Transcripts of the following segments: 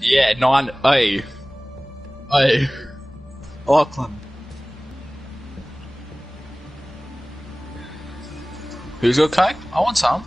Yeah, nine. Hey. Hey. Auckland. Who's got coke? I want some.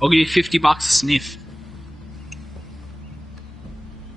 I'll give you 50 bucks a sniff.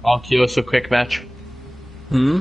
I'll queue us a quick match. Hmm?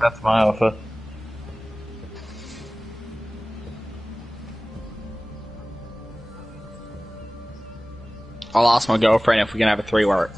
That's my offer. I'll ask my girlfriend if we can have a three-way,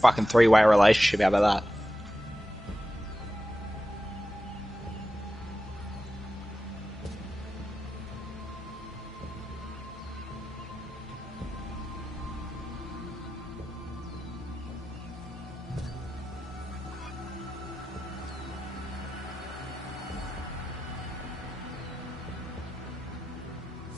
fucking three-way relationship. How about that?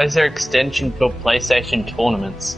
Why is there extension called PlayStation Tournaments?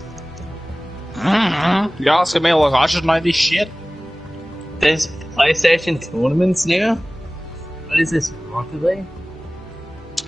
Mm-hmm. You're asking me like I should know this shit? There's PlayStation Tournaments now? What is this, Rocket League?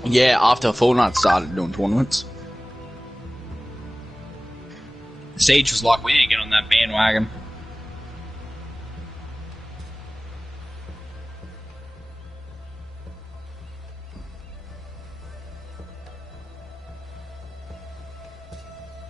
Yeah, after Fortnite started doing tournaments. Siege was like, we ain't get on that bandwagon.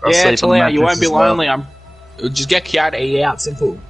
I'll yeah, sleep chill on out. You won't be as well. lonely. I'm. Just get Kiara out. Simple.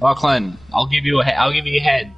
Lachlan, I'll give you a. He- I'll give you a head.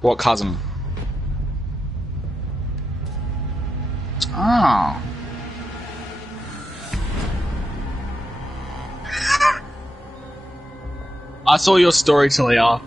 What cousin? Oh. I saw your story, Talia.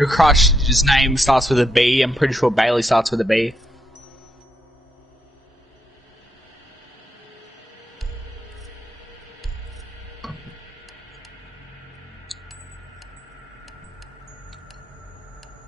Your crush, his name starts with a B. I'm pretty sure Bailey starts with a B.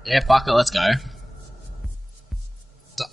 Yeah, fuck it, let's go.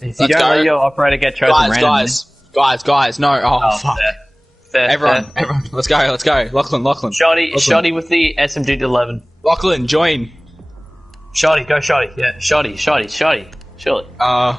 If you Let's don't go. let your operator get chosen Guys, randomly. guys, guys, guys, no, oh, Oh, fuck. fair. Fair, Everyone, fair. everyone, let's go, let's go. Lachlan, Lachlan. Shoddy, Lachlan. Shoddy with the SMG 11. Lachlan, join. Shoddy, go Shoddy. Yeah, Shoddy, Shoddy, Shoddy. Surely. Uh,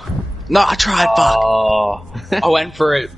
no, I tried, fuck. Oh. I went for it.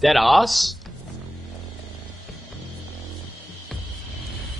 Dead ass?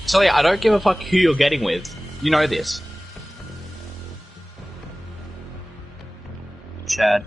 So yeah, I don't give a fuck who you're getting with. You know this. Chad.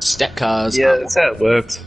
Step cars. Yeah, that's how it worked.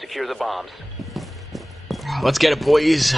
Secure the bombs. Let's get it, boys.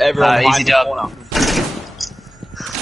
Everyone, Uh, easy in the dub. corner.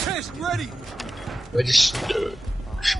Test ready. We're just uh,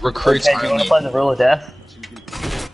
recruits Okay, do you want to play the Rule of Death?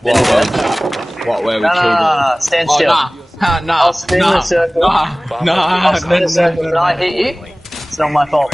What, Rule of what, Death? what, where we No, no, killed no, it? no, no, stand Oh, still. nah, nah, nah, I'll spin nah, the circle. Nah, nah, I'll spin nah, a circle. nah, Can I nah, hit you? It's not my fault.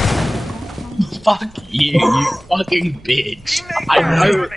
Fuck you, you fucking bitch. I know.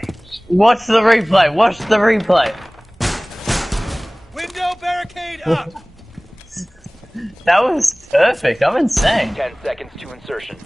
Watch the replay. Watch the replay. Window barricade up. That was perfect. I'm insane. Ten seconds to insertion.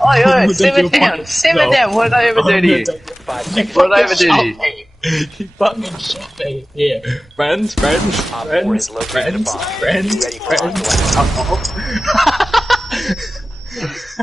Oh, yo, Don't simmer you down. fucking- Simmer no. down. What did I ever do to you? Five seconds. What did I ever do to you? You fucking shot me. Here. Friends, friends, Op four friends, has friends, friends, Ready for friends.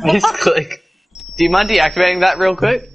Misclick. Do you mind deactivating that real quick?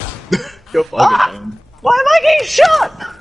You're fucking Ah! Why am I getting shot?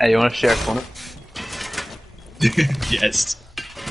Hey, you want to share a corner? yes.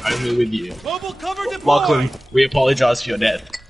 Only with you. Mobile cover deployed. Lachlan, we apologize for your death.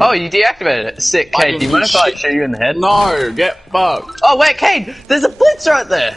Oh, you deactivated it. Sick. Kate, do you mind if I shoot you in the head? No, get fucked. Oh, wait, Kate! There's a blitz right there!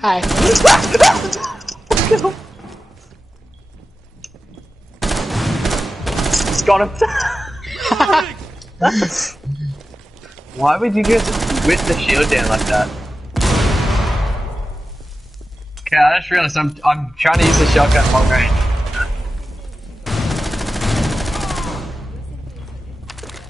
Hi. Got him. Why would you just whip the shield down like that? Okay, I just realized I'm I'm trying to use the shotgun long range.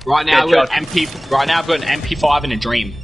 Right now, Yeah, I've got an MP. Right now, I've got an MP5 and a Dream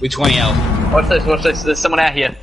with 20 L. Watch this, watch this. There's someone out here.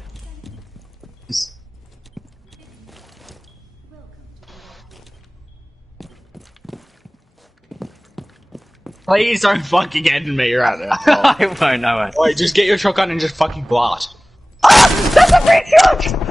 Please don't fucking end me right now. I won't know it. Wait, just get your shotgun and just fucking blast. Ah! That's a breach charge!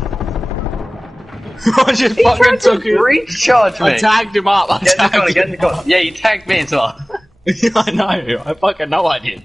I just He fucking to took it. breach charge me. I tagged him up. I the tagged get him the corner. Yeah, you tagged me as well. I know. I fucking know I did.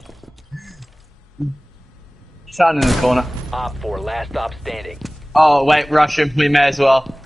Sign in the corner. Op 4, last stop standing. Oh, wait, rush him. We may as well.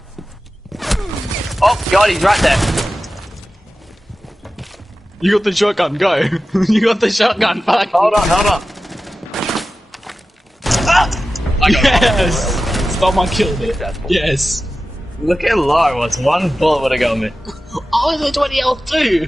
Oh, God, he's right there. You got the shotgun. Go. you got the shotgun. Fuck. Hold on, hold on. Ah! I got it. Yes. Someone killed it. Successful. Yes. Look how low it was. One bullet would have got me. I was a 20 L too.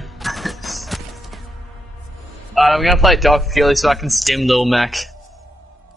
Alright, I'm gonna play Dog Fury so I can stim Lil Mac.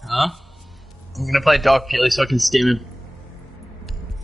Huh? I'm gonna play Dog Fury so I can stim him.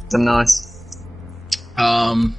Some nice. Um.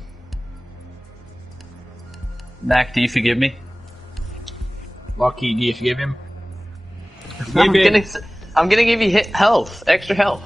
Mac, do you forgive me? Lucky, do you forgive him? I'm him. gonna, I'm gonna give you hit health, extra health.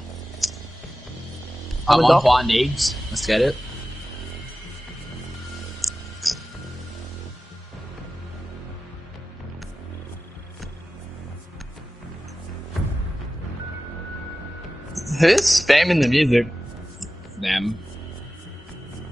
I'm I'm on blind eggs. Let's get it. Who's spamming the music? Them.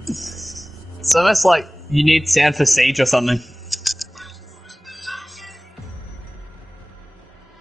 It's almost like you need sound for siege or something.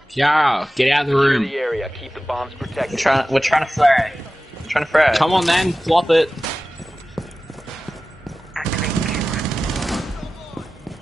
Yeah, get out of the room. the area. Keep the bombs We're trying, we're trying to frag. We're trying to frag. Come on then, flop it.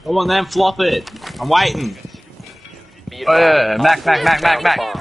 Come on then, flop it. I'm waiting. Oh, yeah, yeah, Mac, Mac, Mac, Mac, found Mac.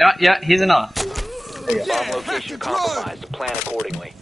Bombs. Yeah, yeah, here's another. Bomb location compromised. Plan accordingly.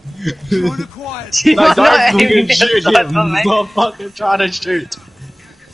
Join the quiet. No, don't fucking shoot him. them, mate. Fucking trying to shoot.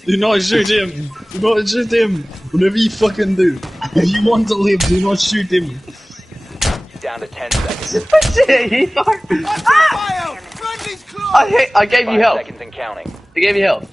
Do not shoot him. Do not shoot him. Whatever you fucking do. If you want to live, do not shoot him. Down to 10 seconds. Shit, he fucked- Ah! Fire! Friendly's close! I, hit, I gave you help. seconds and counting. I gave you help.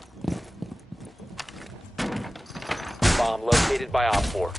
Bomb located by Op 4.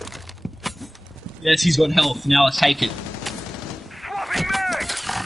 Yes, he's got health. Now let's take it.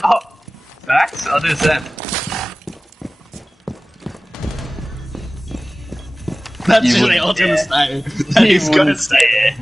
Oh, facts? I'll do the same. That's You really would- all gonna yeah. stay. That You is gonna wouldn't stay.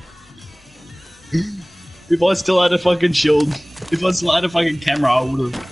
If I still had a fucking shield, if I still had a fucking camera, I would have.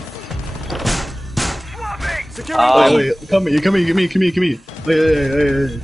Security Um, wait, wait, come here, come here, come here, come here, come here. Wait, wait, wait, wait, wait.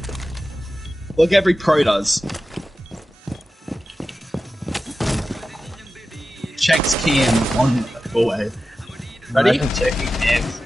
Like every pro does. Checks cam on hallway. Ready? Imagine checking cams.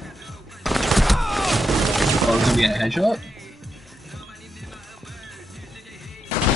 Oh, it's gonna be a headshot.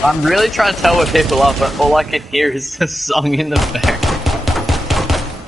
I'm really trying to tell where people are, but all I can hear is the song in the back.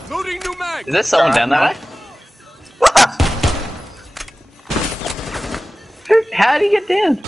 Loading new mag! Is there someone down that way? Who- How did he get down?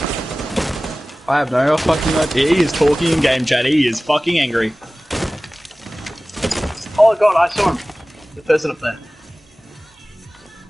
I have no fucking idea. He is talking in game chat. He is fucking angry. Oh god, I saw him. The person up there.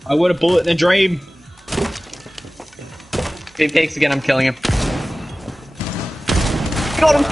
I would have bullet in a dream. If he peeks again, I'm killing him. Got him!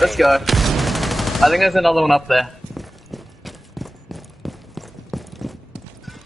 Let's go. I think there's another one up there.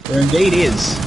There indeed is.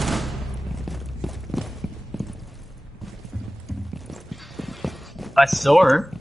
I saw him.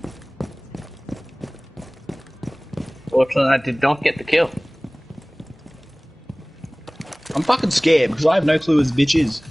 Fortunately, I did not get the kill. I'm fucking scared because I have no clue who this bitch is.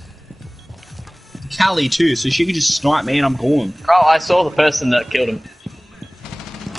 Kali too, so she could just snipe me and I'm gone. Oh, I saw the person that killed him.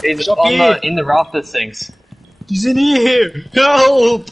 He's Stop on here. the, in the rafters things. She's in here. Help!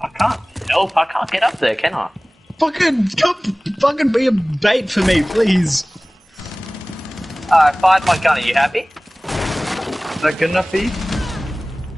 I can't help. I can't get up there, can I? Fucking come, fucking be a bait for me, please. Uh, I fired my gun. Are you happy? Is that good enough for you?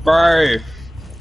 Bro.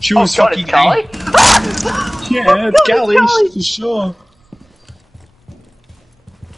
She Oh was god, fucking it's Yeah, it's God, Kali, Kali. for sure.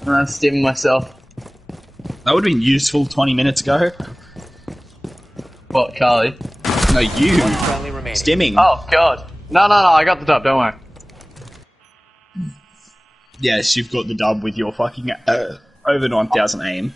I'm stimming myself. That would have been useful 20 minutes ago. What, Carly? No, you. Friendly remaining. Stimming. Oh god. No, no, no. I got the dub. Don't worry. Yes, you've got the dub with your fucking uh, over 9,000 aim.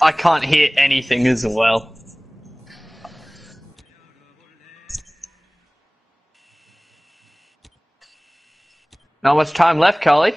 I can't hear anything as well. Not much time left, Carly.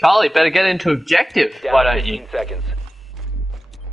Carly, better get into objective. Down Why don't you? 15 seconds.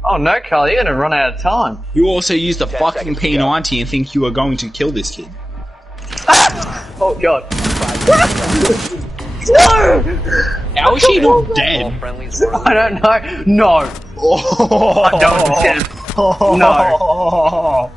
Oh no, Carly, you're gonna run out of time. You also used the Ten fucking seconds to go. P90 and think you were going to kill this kid. Oh god. No! How is she not All dead? friendlies were I don't know. No. Oh, I don't understand. No.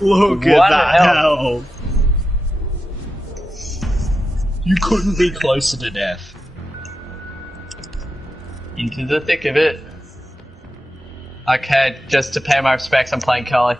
Look What at the that hell? hell. You couldn't be closer to death. Into the thick of it. Okay, just to pay my respects, I'm playing Carly.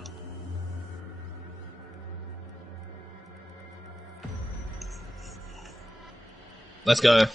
Let's go.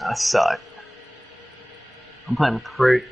Ah, I suck. I'm playing recruit.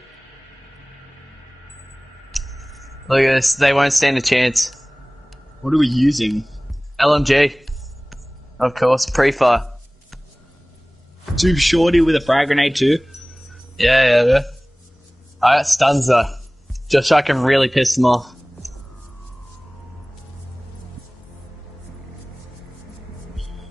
Look at this. They won't stand a chance. What are we using? LMG. Of course, pre-fire. Too shorty with a frag grenade too? Yeah, yeah, yeah. I got stuns though. Just so I can really piss them off.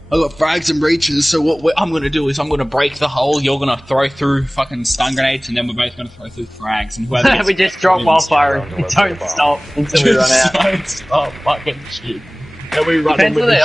I got frags and breaches, so what I'm gonna do is I'm gonna break the hole, you're gonna throw through fucking stun grenades, and then we're both gonna throw through frags, and whoever gets we just drop wins. wildfire we don't stop until we run Just out. don't stop fucking shit. Then we run in Depends with where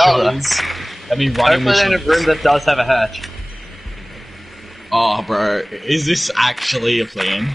they are, though. machines. Then we run in Hopefully they're in a machines. room that does have a hatch. Oh, bro, is this actually a plan?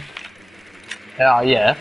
Oh yeah.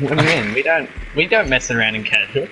What do you mean? We don't we don't mess around in casual.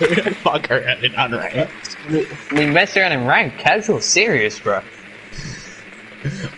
we don't fuck around in unranked. We, we mess around in ranked. Casual, serious, bro.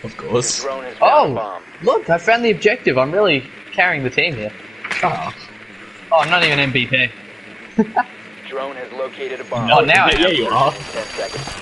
Of course. Drone has found a Oh, look! I found the objective. I'm really carrying the team here. Ah. Oh, Oh, I'm not even MVP. Drone has located a bomb. Oh, now I yeah, you are. 10 seconds.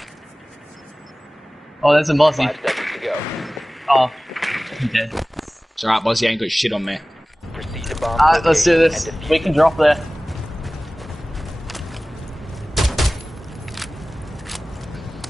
Oh, there's a Mozzie. 5 seconds to go. Oh, I'm dead. It's alright, boss, ain't got shit on me. Proceed to bomb. Alright, let's do this. We can drop there.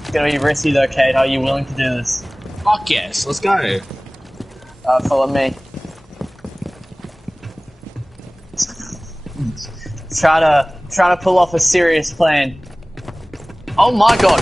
It's gonna be risky though, Kate. Are you willing to do this? Fuck yes, let's go. Uh, follow me. Try to try to pull off a serious plan. Oh my god!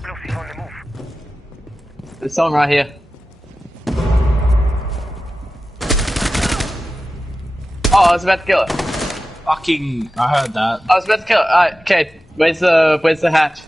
There's someone right here. Oh, I was about to kill it. Fucking, I heard that. I was about to kill it. Alright, okay. Where's the where's the hatch?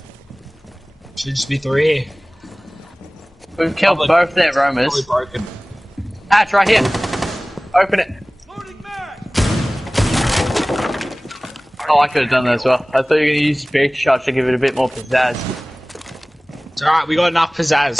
Should just be three. We've killed Probably- both their roamers. Hatch right here. Open it. Loading mag! Oh, I could have done that as well. I thought you were going to use spirit shots to give it a bit more pizzazz. It's alright, we got enough pizzazz.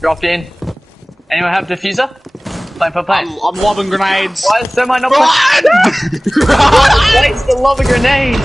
Dropped in. Anyone have diffuser? Plan for plan. I'm, I'm lobbing grenades. Why is someone not Run! Place the lava grenade!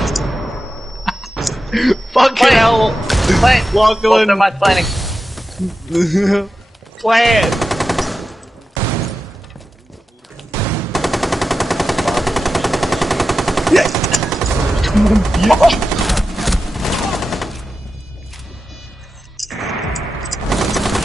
Fucking Plant. hell. Plant! Lachlan. My planning. Plant.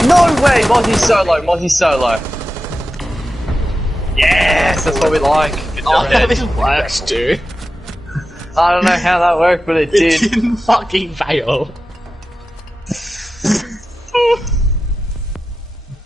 No way! Mozzie solo, Mozzie solo. Yes, that's what we like. Good Oh, job, works, dude. I don't know how that worked, but it It did. didn't fucking fail.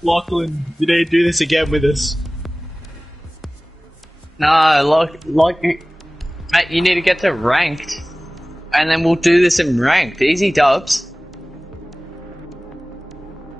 Lachlan, you need to do this again with us. No, like, like, mate, you need to get to ranked, and then we'll do this in ranked. Easy dubs.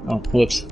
Oh, whoops.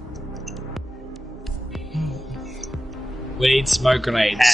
We need smoke grenades.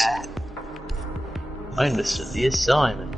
I understood the assignment.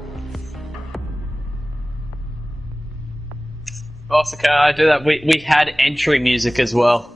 Also, can I do that? We we had entry music as well.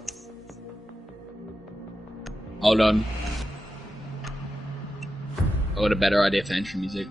Hold on. I got a better idea for entry music.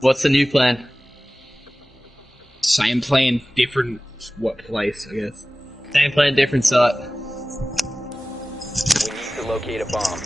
What's the new plan? Same plan, different what place, I guess. Same plan, different site. We need to locate a bomb.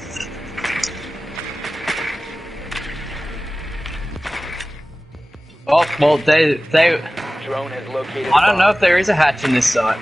Oh, well, they, they, Drone has located. I don't a know if there is a hatch in this site.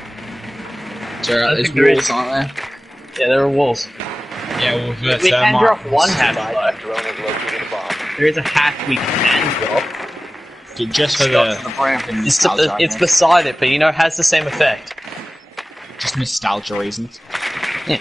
Sure, I there's think there is. walls, aren't there? Yeah, there are walls. Yeah, well, that's We that can drop one hatch though. Drone has located a bomb. There is a hatch we can drop. Just for the, the fucking It's, the, it's beside it, but you know, it has the same effect. just nostalgia reasons. Yeah.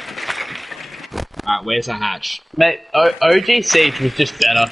Alright, where's the hatch? Mate, o- OG Siege was just better.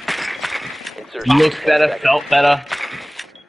Insertion. Looked better, seconds. felt better.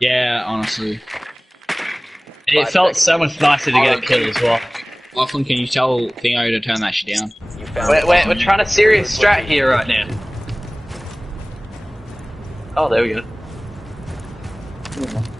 Yeah, honestly. It Five felt seconds. so much nicer to get a kill as well. Lachlan, can you tell Theo to turn that shit down? You found We're, we're, we're trying a serious strat here right now. Oh, there we go.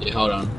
Yeah, hold on.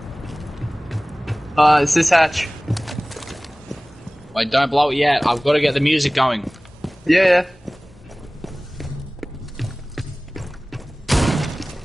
Uh, it's this hatch. Wait, don't blow it yet. I've got to get the music going. Yeah, yeah.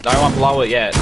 Don't want to blow it yet.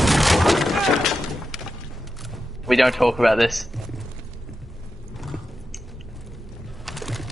We don't talk about this.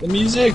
The music!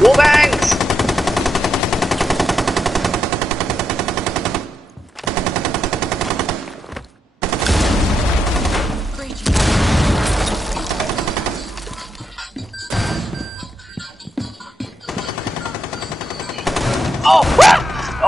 Warbangs!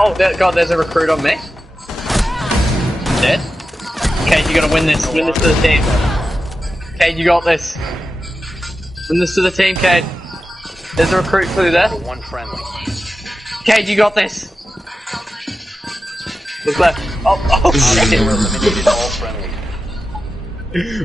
Oh, there, God, there's a recruit on me. Dead. Kate, you gotta win this. Win this to the team. Kate, you got this. Win this to the team, Kate. There's a recruit through there. One friendly. Kate, you got this. Look left. Oh, oh, shit. Eliminated all friendlies.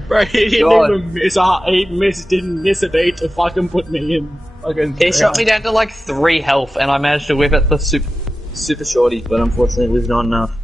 Bro, he didn't God. even miss a, he missed, didn't miss a date to fucking put me in. Fucking He shot me down to like three health, and I managed to whip out the super, super shorty, but unfortunately it was not enough.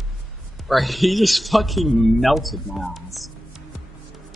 Bro, he just fucking melted my ass.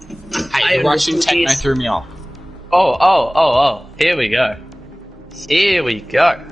Hey, I the Russian understand techno this. threw me off. Oh, oh, oh, oh. Here we go. Here we go.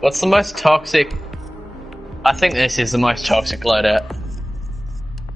What's the most toxic? I think this is the most toxic loadout.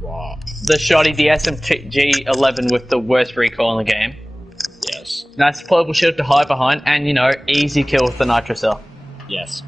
Wow. The shoddy, the SMG 11 with the worst recoil in the game. Yes. Nice deployable shield to hide behind, and you know, easy kill with the nitro cell. Yes.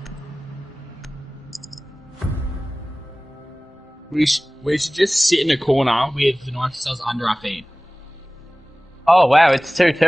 We, sh- we should just sit in a corner with the knife cells under our feet. Oh wow, it's 2 2.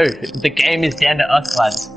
The game is down to us, lads.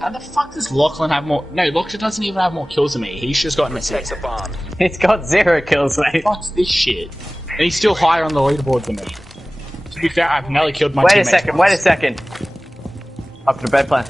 How the fuck does Lachlan have more? No, Lachlan doesn't even have more kills than me. He's just got an Protect assist. the bombs. It's got zero kills, mate. What's this shit? And he's still higher on the leaderboard than me. To be fair, I've nearly killed my Wait a second, once. wait a second. After the bed plan.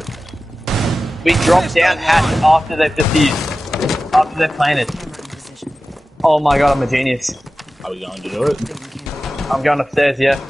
We drop down hatch after they've defused. After they've planted. Oh my god, I'm a genius. Are we going to do it? I'm going upstairs, yeah.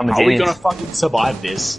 I'm a Are we gonna fucking survive this?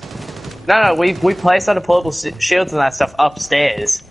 No, no, we we placed our deployable si- shields and that stuff upstairs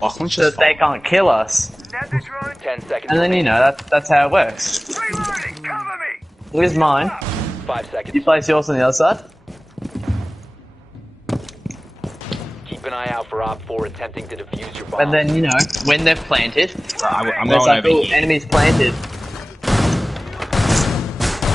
Lachlan's so that they can't kill us. Ten seconds. And then you know that that's how it works. Here's mine. Five seconds. You place yours on the other side. Keep an eye out for Op 4 attempting to defuse your bomb. And then you know when they've planted, I, am there's going like over oh, here. enemies planted.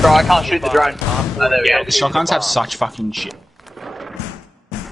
Bro, I can't shoot the drone. Oh, Yeah, the shotguns have such fucking shit.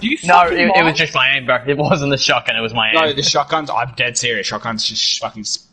Do you No, it, it was just my aim, bro. It wasn't the shotgun, it was my aim. No, the shotguns, I'm dead serious. Shotguns just fucking s-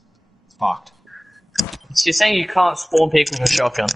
fucked. You're saying you can't spawn people with a shotgun.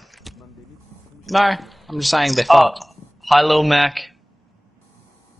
No, I'm just saying they're Oh, fucked. hi, Lil Mac.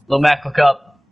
Lil Mac, look up.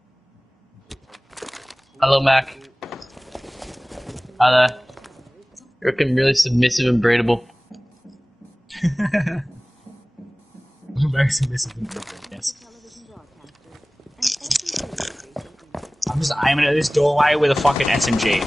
Hello, Mac. Hi there. You're looking really submissive and breedable. Very submissive and yes. I'm just aiming at this doorway with a fucking SMG.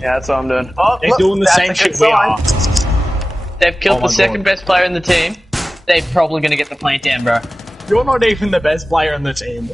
Yeah, that's what I'm doing. Oh, They're look, doing the that's same a good shit we sign. are. They've killed Oh the second God. best player in the team. They're probably going to get the plant down, bro. You're not even the best player in the team.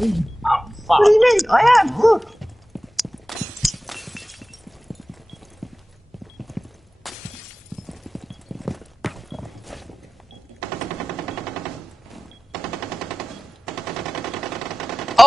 Oh, fuck. What do you mean? I am. Look.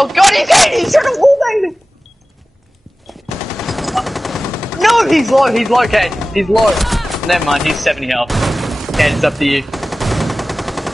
Oh god, he's in! He's trying to wallbang me! No! he's low, he's low, Kate. He's low. Never mind, he's 70 health. Kate, it's up to you.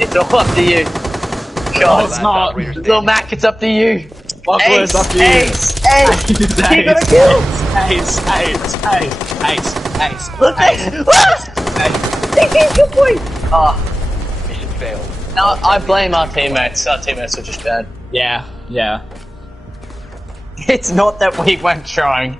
It's all up to you. No, God, it's not. Operator Little Mac, it's up to you. Fuck, Ace, it's up to you. ace, ace. Ace, He got a kill. ace, ace, ace, ace, ace. Look, ace. Ah! 16 kill point. Oh, Mission failed. no, I blame our teammates. Our teammates are just bad. Yeah, yeah. It's not that we weren't trying.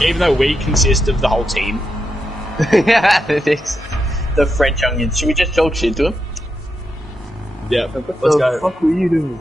Even though we consist of the whole team. yeah, it is. The French onions. Should we just talk shit to him? Yep. Let's go. fuck were you doing?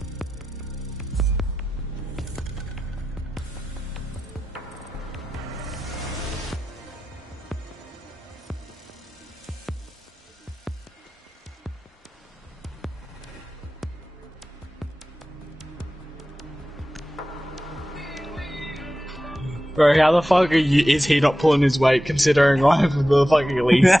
Bro, how the fuck are you, is he not pulling his weight considering I have the fucking least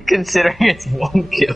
Considering it's one kill.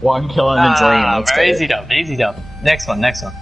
one kill in a dream? ah, Let's bro, easy dub, easy dub. Next one, next one.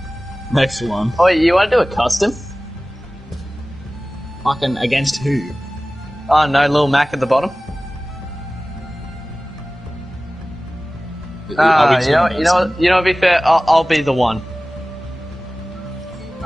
Next one. Oh, you want to do a custom? Fucking against who? Oh no, little Mac at the bottom. Ah, we you know, you know, you know. Be fair, I'll, I'll be the one.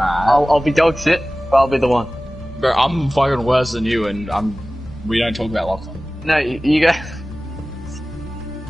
Alright. I'll, I'll be dog shit, but I'll be the one. Bro, I'm fucking worse than you, and I'm. We don't talk about Lachlan. No, you, you go.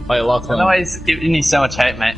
Wait, Lachlan. No, he's giving you so much hate, mate.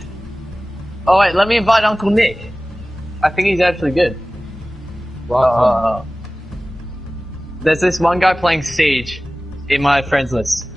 Oh wait, let me invite Uncle Nick. I think he's actually good. Lachlan. Uh, there's this one guy playing Siege in my friends list.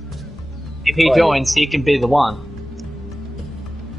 If he Wait. joins, he can be the one.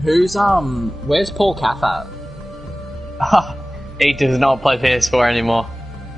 Who's um? Where's Paul Caff at? he does not play PS4 anymore.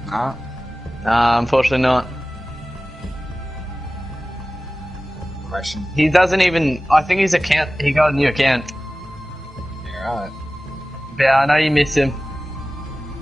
Huh? Uh, unfortunately not. Question. He doesn't even. I think his account. He got a new account. Yeah, right. But yeah, I know you miss him.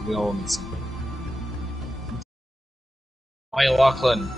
We all miss him. Wait, Lachlan.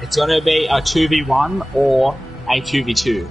It's gonna be a two v one or a two v two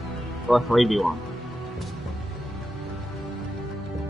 or a three v one.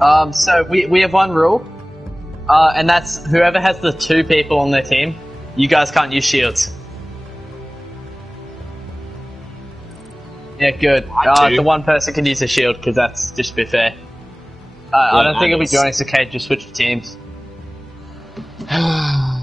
Um, so we we have one rule, uh, and that's whoever has the two people on their team, you guys can't use shields. Yeah, good. Uh, the one person can use a shield because that's just to be fair. Uh, I don't think it'll be joining, so Kate just switch teams.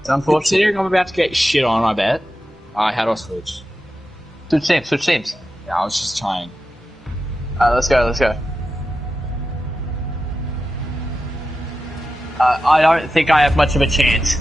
It's unfortunate. Considering I'm about to get shit on, I bet. I had do I switch? Switch teams, switch teams. Yeah, I was just trying. Alright, let's go, let's go. Uh, I don't think I have much of a chance.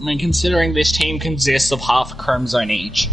I mean, considering this team consists of half a chromosome each.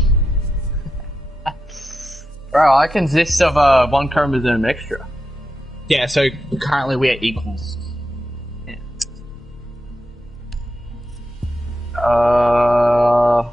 Bro, I consist of uh, one chromosome extra. Yeah, so currently we're equals. Uh,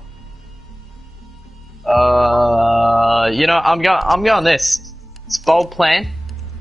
uh, you know, I'm going. I'm going this. It's a bold plan,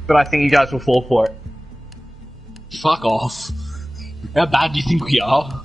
but I think you guys will fall for it. Fuck off. How bad do you think we are?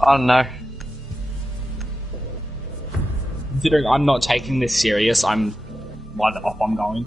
I don't know. Considering I'm not taking this serious, I'm why the off I'm going.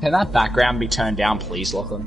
Can that background be turned down, please, Lachlan?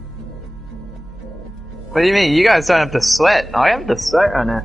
What do you mean? You guys don't have to sweat. I have to sweat right now.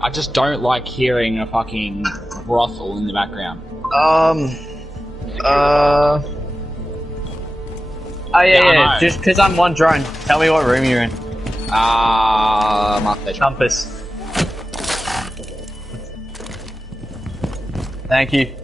I just don't like hearing a fucking brothel in the background. Um. Uh. Oh yeah, Yeah, I yeah. know. Just because I'm one drone. Tell me what room you're in. Ah, uh, Master Bedroom. Compass. Thank you.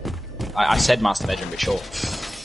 I, I said Master Bedroom, but sure.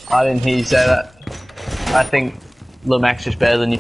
I didn't hear you say that. I think Lil Max is better than you.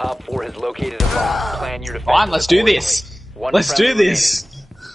Op 4 has located a bomb. Plan your defense. Fine, let's do this. One Let's do this.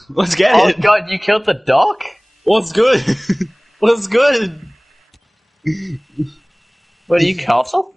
Let's get Oh it. Oh god, you killed the doc? What's good? What's good? What are you, Castle?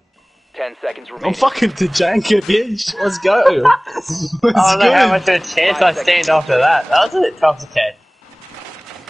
remaining. 10 seconds remaining. I'm remaining. fucking Tachanka, bitch. Let's go. Let's I don't know how go. much of a chance I stand after that. That was a bit toxicated.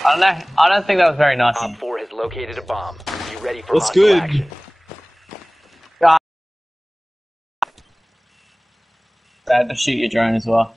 I don't know. I don't think that was very nice. of Op you. 4 has located a bomb. Be ready for What's hostile good? action. Bad to shoot your drone as well.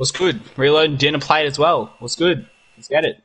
What's good? Reload dinner plate as well. What's good? Let's get it.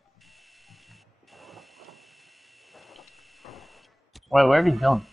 Wait, where have you gone?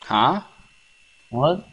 Huh? What?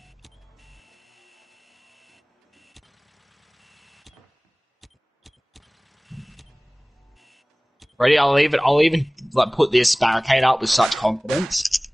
Ready? I'll even I'll even like put this barricade up with such confidence.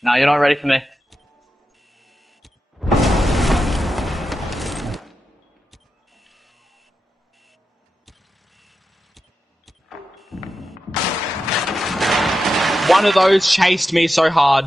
No, you're not ready for me. One of those chased me so hard.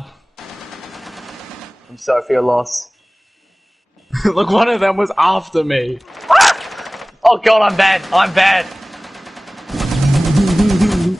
I'm sorry for your loss. Look, one of them was after me. Ah! Oh god, I'm bad. I'm bad.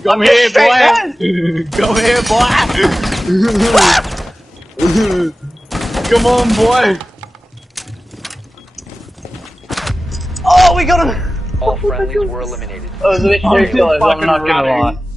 Come I'm here, boy. Come here, boy. Come on, boy. Oh, we got him. All friendlies were eliminated. That was a bit ridiculous. I'm not gonna lie.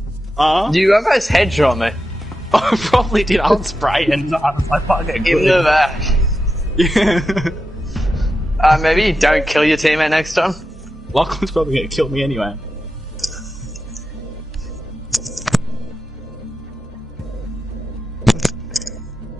Huh? You guys headshot me I probably did. I'll spray and I was like, fuck fucking in the back. Yeah. Uh, maybe you don't kill your teammate next time. Lachlan's probably gonna kill me anyway.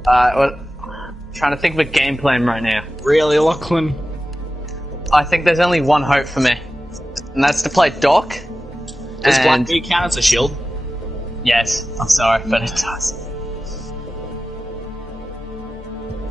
Uh, well, trying to think of a game plan right now. Really, Lachlan? I think there's only one hope for me, and that's to play Doc. Does and Blackbeard count as a shield? Yes, I'm sorry, but it does.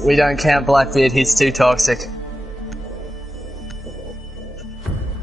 We don't count Blackbeard. He's too toxic.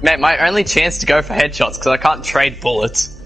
Mate, my only chance to go for headshots because I can't trade bullets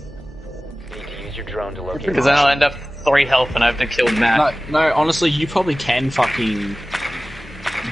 You need to use your drone to locate because then I'll end up three health and I have to kill Matt. No, no. Honestly, you probably can fucking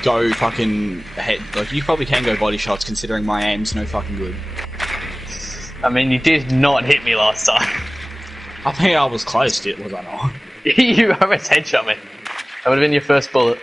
go fucking head. Like you probably can go body shots considering my aim's no fucking good. I mean, you did not hit me last time. I think I was close to it, was I not? you almost headshot me. That would have been your first bullet.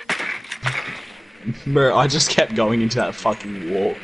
Bro, I just kept going into that fucking wall.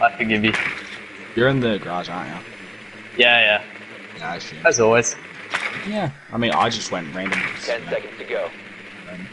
I forgive you. You're in the garage, aren't you? Yeah, yeah. Yeah. As always. Yeah. I mean, I just went random. 10 seconds to go. Um,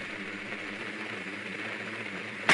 uh,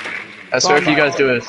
I swear if you guys do a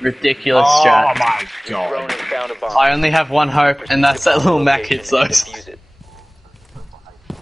ridiculous Oh strat. my god. has found a bomb. I only have one hope, and that's that little Mac hits those. Defuse it.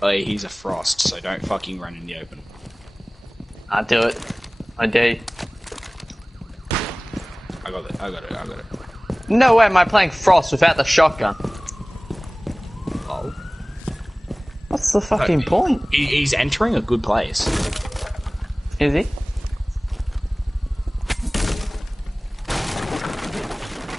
Hey, he's a frost, so don't fucking run in the open. I do it. I do. I got it, I got it, I got it. No way am I playing Frost without the shotgun. Oh. What's the fucking point? He, he's entering a good place. Is he?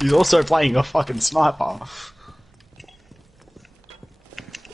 He's also playing a fucking sniper.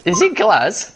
Is he Glaz?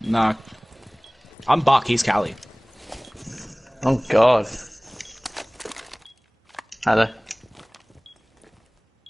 No. I'm Buck, he's Kali. Oh god. Hello.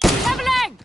Leveling!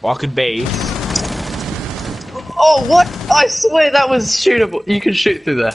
What could be? Oh, what? I swear that was shootable. You can shoot through there.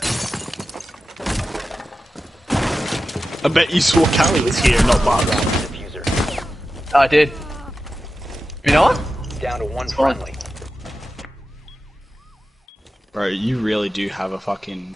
I bet you saw Kali was here, not Buck. Diffuser. I did. You know what? Down to one fine. friendly. Bro, you really do have a fucking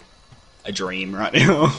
a dream right now.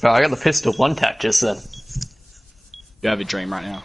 Bro, I got the pistol one tap just then. you have a dream right now.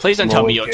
Please don't tell me you're.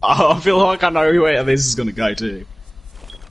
I feel like I know where this is gonna go to.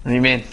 What do you mean?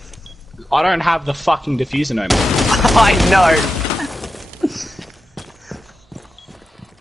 I don't have the fucking diffuser no more. I know.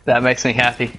that makes me happy.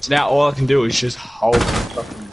So now all I can do is just hold. Fucking...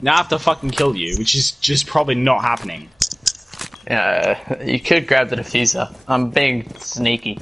Now I have to fucking kill you, which is just probably not happening. Yeah, you could grab the diffuser. I'm being sneaky.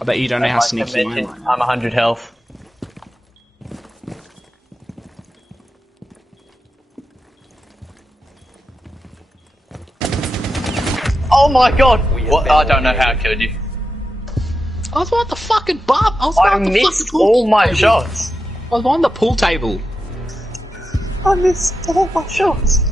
I bet you don't know how Like I sneaky I am. mentioned. I'm 100 health. Oh my god! What? I don't know how I killed you. I was on the fucking bar. I was I on the missed fucking pool all my table. shots. I was on the pool table. I missed all my shots.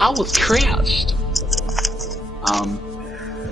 I was crouched. Um,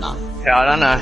no. Yeah, I don't know.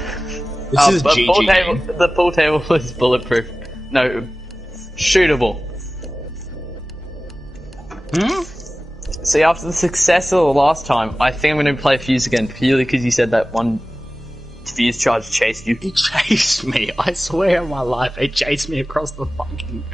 This Oh, is but pool table, the pool table is bulletproof. No, shootable. Hmm? See, after the success of the last time, I think I'm going to play Fuse again purely because you said that one Fuse charge chased you. It chased me. I swear on my life, it chased me across the fucking.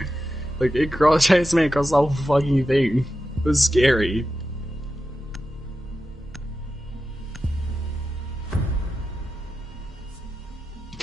Like it cross chased me across the whole fucking thing. It was scary.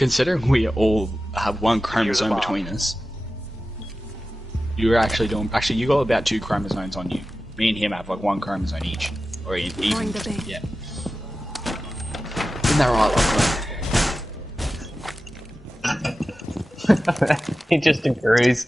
Considering we all have one chromosome between us, you're actually doing. Actually, you got about two chromosomes on you. Me and him have like one chromosome each, or even. the. Yeah. Isn't that right, Lachlan? he just agrees.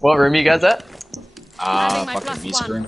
What room you guys at? Ah, Having fucking plus music one. room.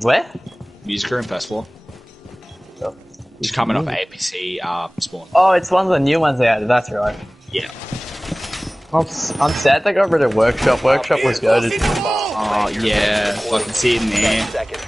Where? Music room, first floor. Oh. Just coming off APC uh, spawn. Oh, it's one of the new ones they added. That's right. Yeah. I'm, s- I'm sad they got rid of workshop. Workshop was good. Oh, yeah. I can see it in there. Seconds.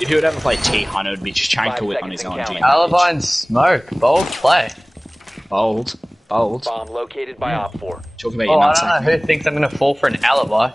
If he would ever play T Hunter, would be just trying Five to it on his own counting. GM. Alibi and smoke. Bold play. Bold. Bold. Bomb located by Op 4. Talk about Oh, your I don't know who thinks I'm gonna fall for an alibi.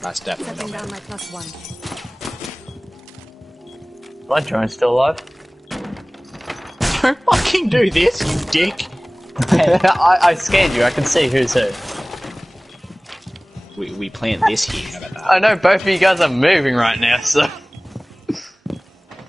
That's definitely Setting not down my plus one. My drone's still alive. Don't fucking do this, you dick. I, I scared you. I can see who's who. We, we plant this here. How about that? I know both of you guys are moving right now, so.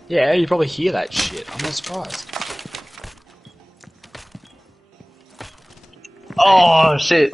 Yeah, you probably hear that shit. I'm not surprised. Oh shit.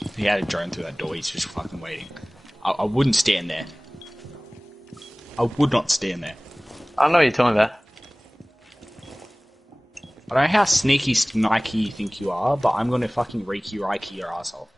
If he had a drone through that door, he's just fucking waiting. I, I wouldn't stand there. I would not stand there. I don't know what you're talking about. I don't know how sneaky sniky you think you are, but I'm gonna fucking reiki reiki your asshole.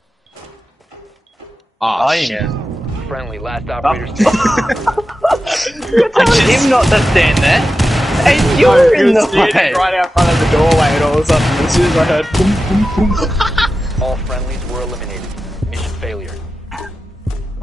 Ah, Oh, shit. know. Friendly, last operator Oh. standing. I told him not to stand there. And you're in the way. right out front of the doorway, and all of a sudden, as soon as I heard boom, boom, boom. All friendlies were eliminated.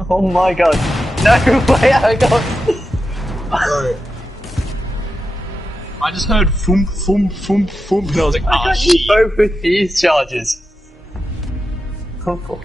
Mission failure. Oh my god. No way I got. I just heard foom, foom, foom, foom, and I was like, I ah, got you shit. both with these charges. Oh, fuck.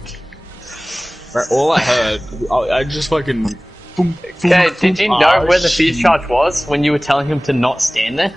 Right, all I heard, I, I just fucking. Foom, foom, Okay, foom, did you know ah, where the fuse charge was when you were telling him to not stand there?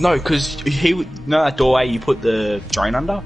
No, because he would. You know that doorway you put the drone under?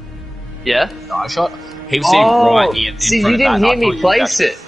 Yeah? No, shot. He was sitting Oh, right in, in see, front you of didn't that, hear me place it.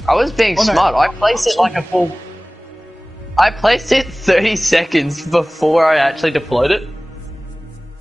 Actually- I was being Oh, no. smart. I placed it like a full. I placed it 30 seconds before I actually deployed it.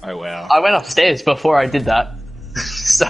Oh wow. I went upstairs before I did that. so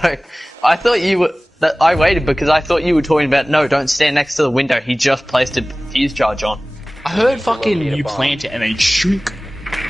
I thought you were. That I waited because I thought you were talking about no, don't stand next to the window. He just placed a fuse charge on. I heard fucking you bomb. plant it and then shunk.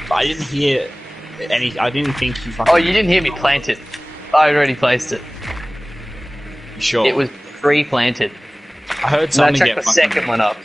But I didn't hear any. I didn't think you fucking. Oh, you didn't hear me plant it. I already placed it. You sure? It was pre-planted. I heard And I something checked get the fucking- second one up.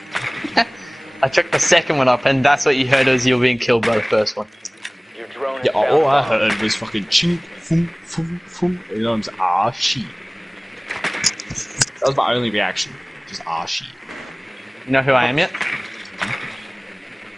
I checked the second one up, and that's what you heard as you were being killed by the first one. Your drone has Yeah, found all I a bomb. heard was fucking chink, foom, foom, foom. You know, I'm just ah shit. That was my only reaction. Just ah shit. You know who I am yet?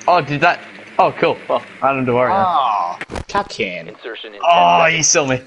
Oh, did that? Oh, cool. Well, I don't have to worry now. Ah, Kapkan. Insertion in Oh, you saw me.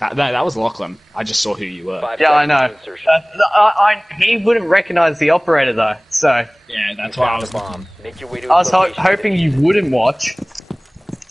That, no, that was Lachlan. I just saw who you were. Five Yeah, I know. Uh, I, I, he wouldn't recognize the operator though, so Yeah, that's why I was a bomb. Make your way to I was ho- hoping you wouldn't watch,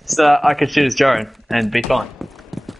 so I could shoot his drone and be fine.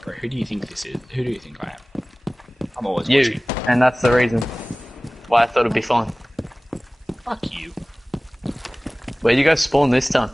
Bro, who do you think this is? Who do you think I am? I'm always You, watching. and that's the reason why I thought it'd be fine. Fuck you, Where'd you go spawn this time?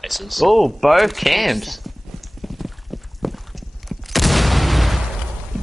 places. Oh, both cams.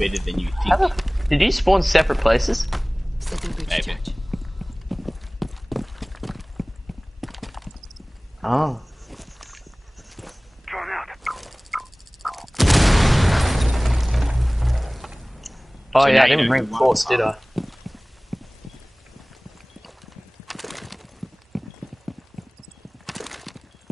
Better than you How think. the- Did you spawn separate places? Maybe. Oh. Oh So yeah, I didn't bring who force, did I?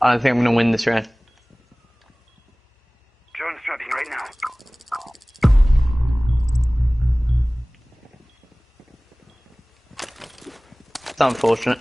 I don't think I'm gonna win this round. Drone strapping right now. It's unfortunate.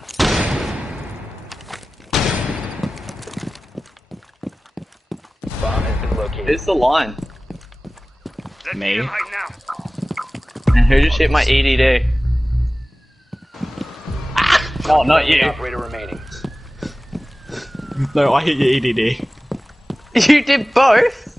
Bomb has been located. Who's the line? Let's Me? right. And who just hit my EDD? Ah! No, not you. Operator remaining. No, I hit your EDD. You did both?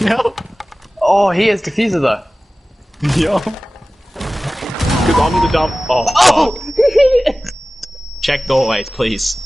No. Oh, he has diffuser though. Yo. Because I'm the dumb. Oh. Oh! Check doorways, please.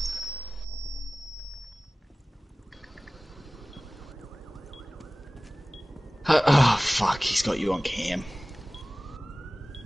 Uh, oh, fuck, he's got you on cam.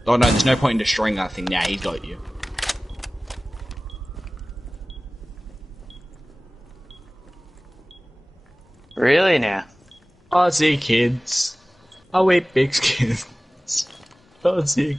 Oh no, there's no point in destroying that thing now, he's got you. really now? Aussie kids. Oh wait, big kids. Aussie.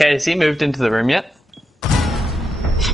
Okay, has he moved into the room yet?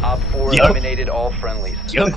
Op 4 Yup. eliminated all friendlies. Yup.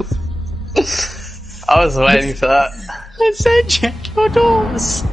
I was waiting for that. I said check your doors.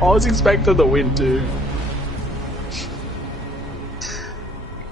I was expecting the win too.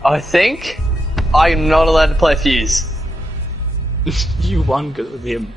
I think I'm not allowed to play Fuse. you won because of him.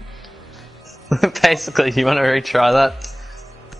Basically, you want to retry that?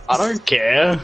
I don't care.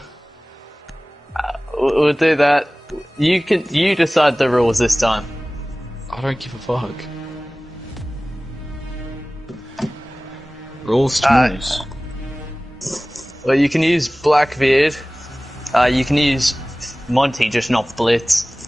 We'll we'll do that. You can. You decide the rules this time. I don't give a fuck. Rules to Uh. Well, you can use Blackbeard. Uh, you can use Monty, just not Blitz.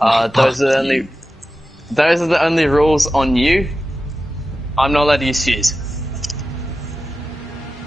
Uh, those are the only. Those are the only rules on you. I'm not allowed to use Fuse.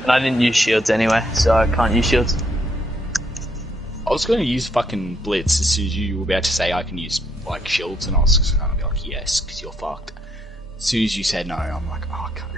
And I didn't use shields anyway, so I can't use shields. I was going to use fucking Blitz as soon as you were about to say I can use like shields, and I was going to be like, yes, because you're fucked. As soon as you said no, I'm like, oh, I can't.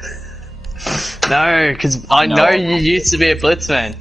No, because I No. know you used to be a Blitzman.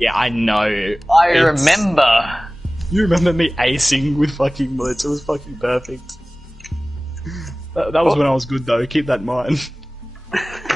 Yeah, I know. I It's- remember. You remember me acing with fucking Blitz? It was fucking perfect. That, that was when I was good though. Keep that in mind.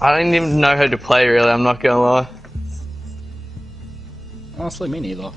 I don't even know how to play really, I'm not gonna lie. Honestly, me neither.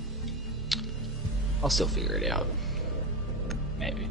I'll still figure it out. Maybe.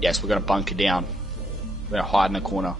Yes, we're gonna bunker down. We're gonna hide in a corner.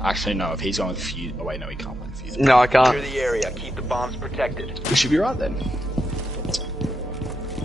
Actually, no. If he's going with fuse, oh wait, no, he can't with fuse. No, I can't. the area. Keep the bombs protected. We should be right then.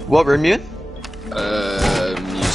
What room you in? Uh, music,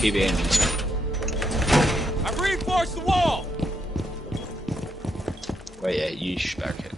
TV and music. I've reinforced the wall. Wait, yeah, you should it.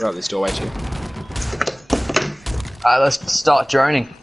Right, this doorway too. Alright, let's start droning.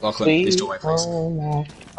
Lachlan, this doorway, please.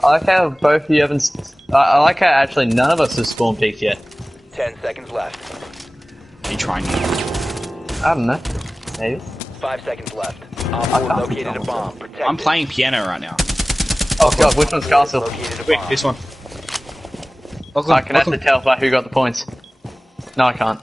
I like how both of you haven't. s- I I like how actually none of us have spawn peeked yet. Ten seconds left. Are you trying? I don't know. Maybe. Five seconds left. Op I 4 can't located a control bomb. Protect I'm it. playing piano right now. Oh god, which one's castle? Quick, this one. Lachlan, I can have to tell by who got the points. No, I can't.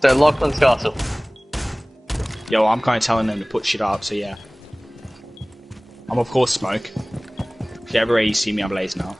So Lachlan's castle. Yo, I'm kind of telling them to put shit up, so yeah. I'm of course smoke. If everywhere you see me, I'm blazing up.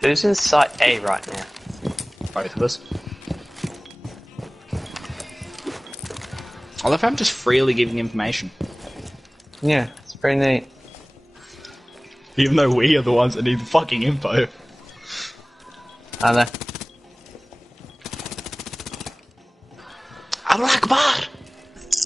Who's in site A right now? Both of us. I love how I'm just freely giving information. Yeah, it's pretty neat. Even though we are the ones that need the fucking info. I know. Allah Akbar!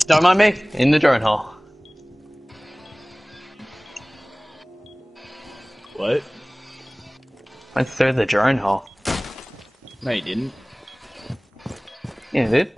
Don't mind me. In the drone hole. What? Went through the drone hole. No, you didn't. Yeah, it did.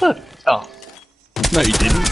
Look. Oh. No, you didn't.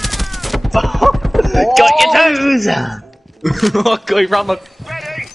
Got your toes! oh, go run the. Ready.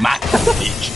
Massive bitch.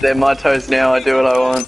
They're my toes now. I do what I want.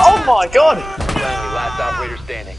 Oh my god! Last operator standing.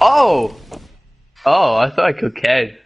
Oh! Oh, I thought I could cave.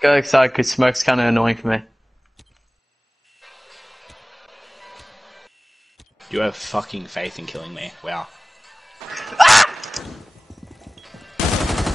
Got excited because smoke's kind of annoying for me. You have fucking faith in killing me. Wow.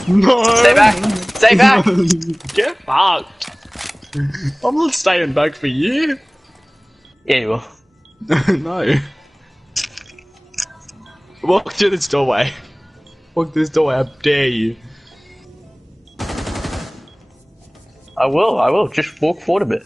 No! Stay back! Stay back! Get fucked! I'm not staying back for you. yeah, you will. no. Walk through this doorway. Walk through this doorway, I dare you? I will, I will. Just walk forward a bit.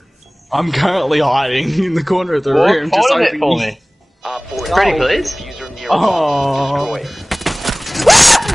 I'm currently hiding in the corner of the Walk room. Just forward a bit for me. Op 4 Pretty is please. Oh. destroyed.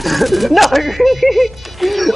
No!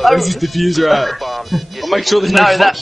Where's this diffuser at? Bomb. I'll make sure there's no, No, that-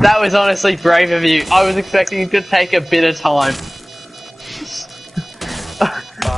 that was honestly brave of you. I was expecting it to take a bit of time.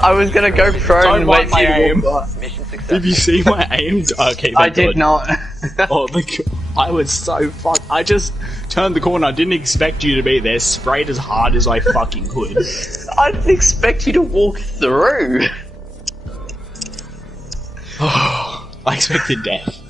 I was gonna go prone Don't and mind wait for my you to aim. walk by. Mission Did you see my aim? Okay, I did God. not. Oh, the, I was so fucked. I just turned the corner. I didn't expect you to be there. Sprayed as hard as I fucking could. I didn't expect you to walk through. I expected death.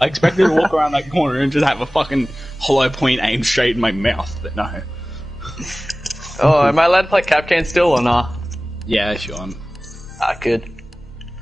I expected to walk around that corner and just have a fucking hollow point aim straight in my mouth, but no. Oh, am I allowed to play Kapkan still or not? Yeah, sure. I'm, Ah, good.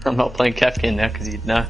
I'm not playing Kapkan now because you'd know.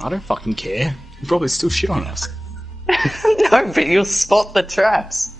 I don't fucking care. You probably still shit on us. no, but you'll spot the traps.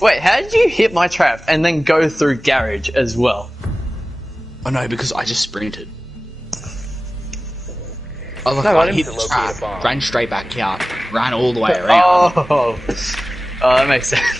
Wait, how did you hit my trap and then go through garage as well? Oh know because I just sprinted. Oh, look, No, I I, didn't hit the locate trap, ran straight back here, ran all the way around. Oh, oh, that makes sense.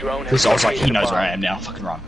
Drone has Because I was like, he located a knows where I am now, fucking run.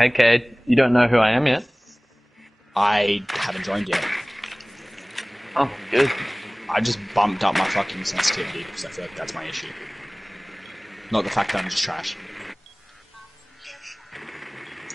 Hey, Cade, you don't know who I am yet? I haven't joined yet. Oh, good. I just bumped up my fucking sensitivity because I feel like that's my issue. Not the fact that I'm just trash.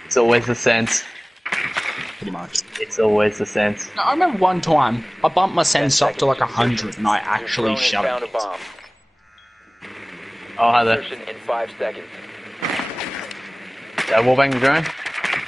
It's always the sense. Pretty much. It's always the sense. No, I remember one time I bumped my sense up to like seconds. hundred and I actually drone shut found it. Oh, hi there. In five seconds. Did I wallbang the drone?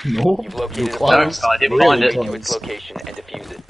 No, You've located you're a close. No, I didn't Really find it. Take to close. its location and defuse it.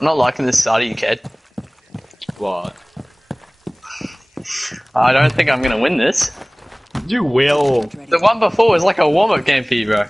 I'm not liking this side of you, kid. What? I don't think I'm gonna win this. You will. The one before was like a warm-up game for you, bro.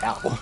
How?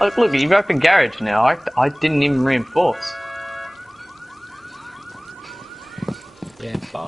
Look, look, you've opened garage now. I, I didn't even reinforce.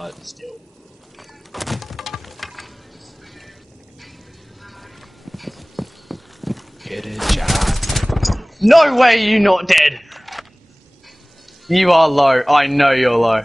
Yeah, but still. Get it, Jack. No way you not dead! You are low. I know you're low.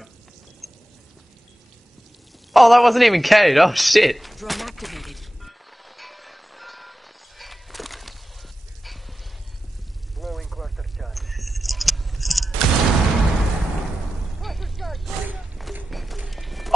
Oh, that wasn't even Cade. Oh, shit. Drone activated.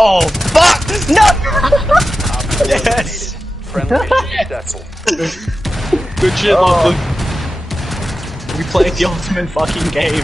Oh, fuck! No! yes. Friendly mission successful. Good shit, lovely. We played the ultimate fucking game.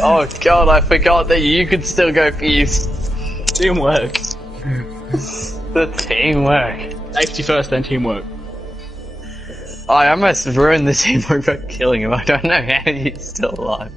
Oh, God, I forgot that you could still go fuse. Teamwork. The teamwork. Safety first, then teamwork. I almost ruined the teamwork by killing him. I don't know how he's still alive.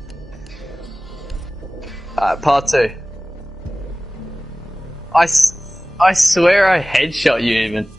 Alright, part two. I, s- I swear I headshot you even.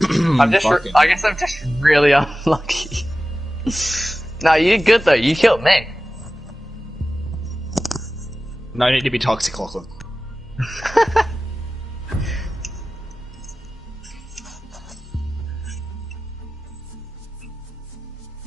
I'm just, re- I guess I'm just really unlucky. no, you're good though. You killed me. No need to be toxic, Lachlan.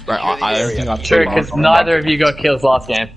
Right, I, I don't think I've True, because neither of you got kills last game.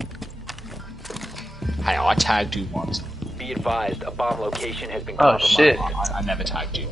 Hey, I tagged you once. Be advised, a bomb location has been Oh, shit. I, I never tagged you.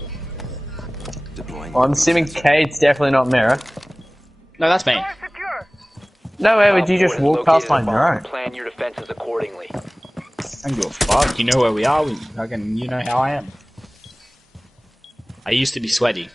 Well, I'm assuming Cade's definitely not Mira. No, that's me. No way would you just walk past my located drone. Plan your defenses accordingly. I don't give a fuck. You know where we are. We fucking, you know how I am. I used to be sweaty.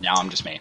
Now I'm just me.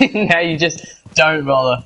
now you just don't bother.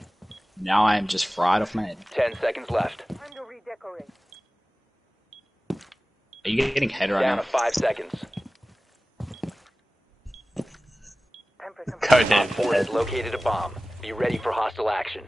Now I am just fried off my head. Ten seconds left. Are you getting head right Down now? to five seconds. Go Op down. 4 has located a bomb. Be ready for hostile action.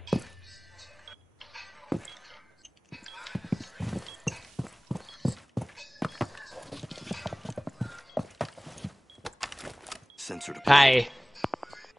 Sensor to Hey.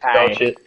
Hey. shit.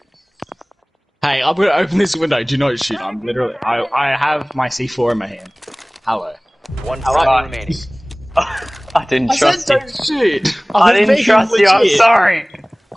Hey, I'm gonna open this window. Do not shoot. I'm literally. I, I have my C4 in my hand. Hello. One Alright. friendly remaining. I didn't I trust said you. don't shoot. I was didn't being trust you. I'm sorry.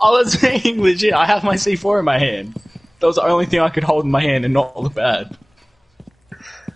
I was being legit. I have my C4 in my hand. That was the only thing I could hold in my hand and not look bad.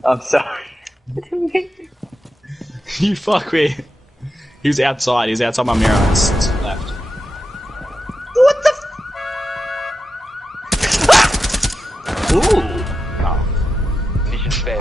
I'm sorry. you fuck me. He was outside. He was outside my mirror. and s- s- left. What the? F- Ooh.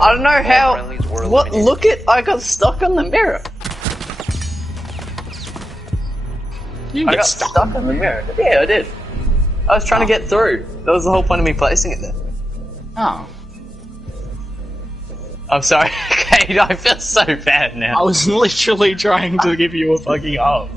Mission failed. I don't know All how. What? Look at. I got stuck on the mirror. You I get got stuck. stuck on the mirror. Yeah, I did. I was trying to oh. get through. That was the whole point of me placing it there. Oh. I'm sorry, Kate. I feel so bad now. I was literally trying to give you a fucking up.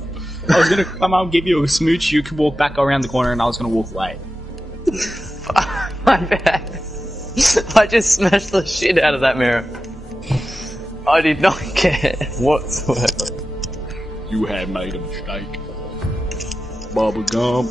I was gonna come out and give you a smooch. You could walk back around the corner, and I was gonna walk away. My bad. I just smashed the shit out of that mirror. I did not care whatsoever. You had made a mistake. Bubble gum.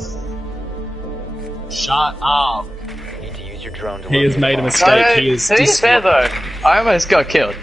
Shut up. Need to use your drone to He has made a mistake. No, he is to be fair though, I almost got killed.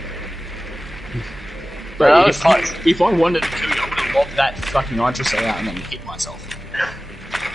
Bro, that was if, close. if I wanted to kill you, I would have lobbed that fucking nitrous out and then hit myself.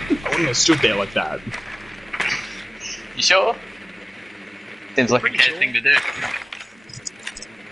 I wouldn't have stood there like that. You sure? Seems like a Pretty good sure. thing to do.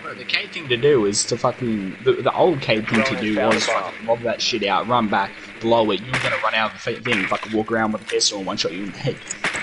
Bro, the K thing to do is to fucking the, the old K thing to do was a bomb. fucking lob that shit out, run back, blow it. You were gonna run out of the fa- thing, fucking walk around with a pistol and one shot you in the head.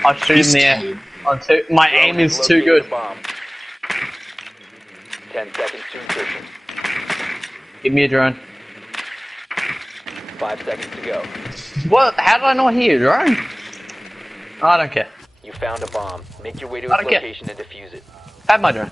I shoot in This the air. kid- I'm too, my Drone aim is too good. bomb. Ten seconds to insertion. Give me a drone. Five seconds to go. What? How did I not hear a drone? I don't care. You found a bomb. Make your way to I its don't location and defuse it. Have my drone.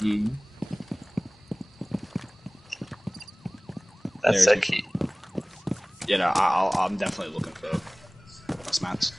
Mm. That's There so it is. You know, I, I'll, I'm definitely looking for those mats.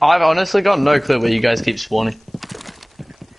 I've honestly got no clue where you guys keep spawning.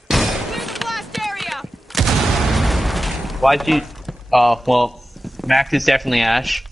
blast area! Why'd you? Oh well, Mac is definitely Ash.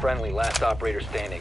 Friendly, last operator standing.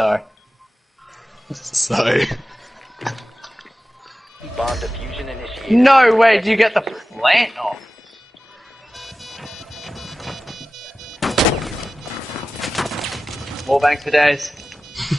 Sorry. So, Bomb diffusion initiated. No way! Do you get the plant off? More banks for days.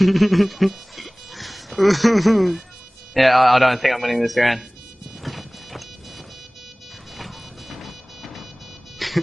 yeah, I, I don't think I'm winning this round.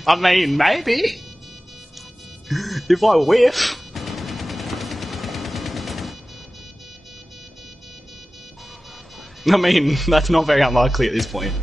I mean, maybe. If I whiff. I mean, that's not very unlikely at this point.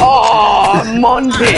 Oh, Monty!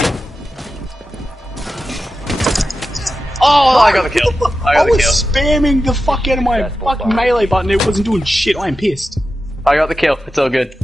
Oh, I got the kill. I I got the was kill. spamming the fuck out of my fucking melee button. It wasn't doing shit. I am pissed. I got the kill. It's all good.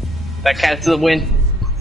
That counts as a win.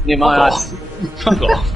Near my eyes. Fuck off.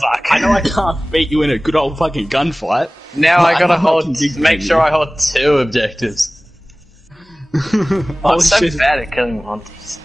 Fuck. I know I can't beat you in a good old fucking gunfight. Now I gotta a hold. fucking big Make baby. sure I hold two objectives. I I'm was so just, bad at killing monsters.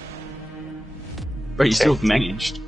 but you still managed.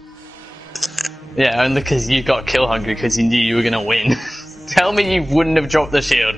Yeah, only because you got kill hungry because you knew you were gonna win. Tell me you wouldn't have dropped the shield.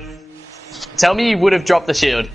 Tell me you would have dropped the shield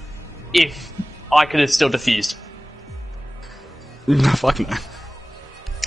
if I could have still defused. No, fuck no.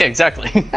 Yeah, exactly.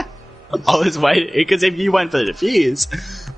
I was waiting because if you went for the defuse,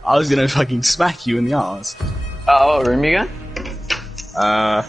I was gonna fucking smack you in the ass. oh, what room you going? Uh,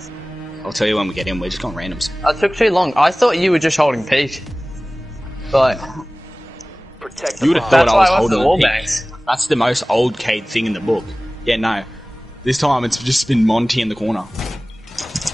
I'll tell you when we get in. We're just going randoms. That took too long. I thought you were just holding peak. But Protect the You would've thought I was I went for holding wall peak. bangs. That's the most old Cade thing in the book. Yeah, no. This time it's just been Monty in the corner.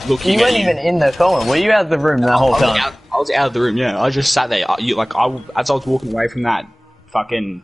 Looking You weren't you. even in the corner. Were you out of the room that whole I was, time? out, I was out of the room. Yeah, I just sat there. I, you, like I, as I was walking away from that fucking,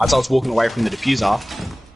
as I was walking away from the diffuser,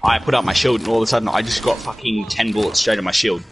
I put up my shield, and all of a sudden I just got fucking ten bullets straight in my shield.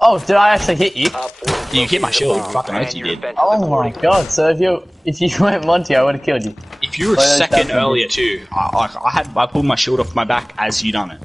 Oh, did I actually hit you? Op You hit my shield, bomb. fucking oath you did. Oh my accordingly. god! So if you if you went Monty, I would have killed you. If you were a second definitely- earlier too, I, like I had, I pulled my shield off my back as you done it.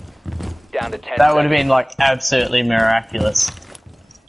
Down to 10 That would have been like absolutely miraculous.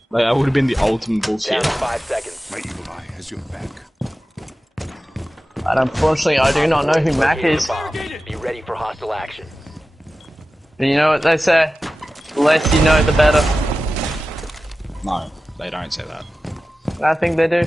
Like that would have been the ultimate bullshit. Down bullshit. to 5 seconds. My evil eye has your back. And unfortunately, I do not know who Mac is. Be ready for hostile action. But you know what they say? The less you know, the better. No, they don't say that. I think they do.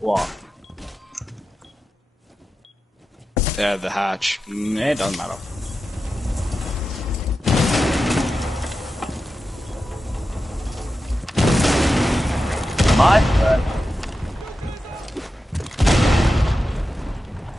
What? Yeah, the hatch. Mm, it doesn't matter. My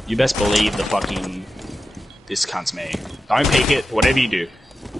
You best believe the fucking this cunt's me. Don't peek it, whatever you do.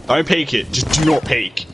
Don't peek it, just do not peek.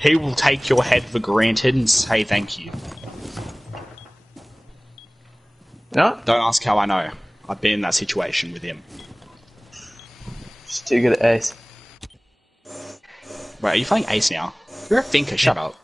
He will take your head for granted and say thank you. no, Don't ask how I know. I've been in that situation with him. just too good at ace. Wait, are you playing Ace now? You're a thinker, shut up.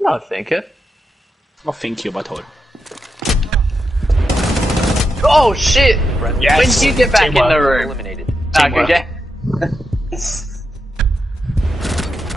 Not a thinker. I'll think you, my toad. Oh shit! Yes. When did you get back in the room? Eliminated. Ah, Teamwork.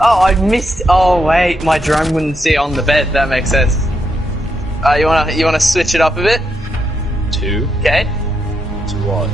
oh, I missed. Oh wait, my drone wouldn't see on the bed. That makes sense. Uh, you wanna you wanna switch it up a bit? Two. Okay. To what?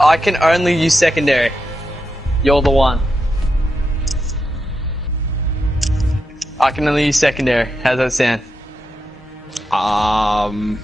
I can only use secondary. You're the one. I can only use secondary. How's that sound? Um.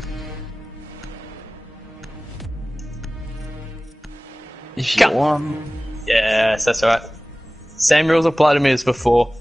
If you want. Yes, that's alright. Same rules apply to me as before.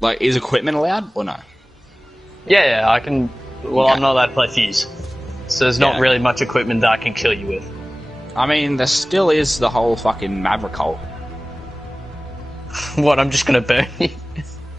Like, is equipment allowed or no? Yeah, yeah, I can. Well, Okay. I'm not allowed to play Fuse. So there's not Yeah. really much equipment that I can kill you with. I mean, there still is the whole fucking Maverick hole. what, I'm just gonna burn you?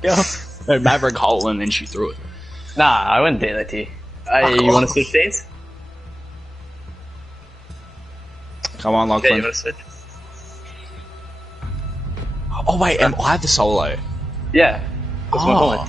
Yeah. No, Maverick hole and then shoot through it. nah, I wouldn't do that to you. You wanna switch seats? Come on, Yeah, you Lachlan. wanna switch? Oh, wait, am I have the solo? Yeah. That's Oh.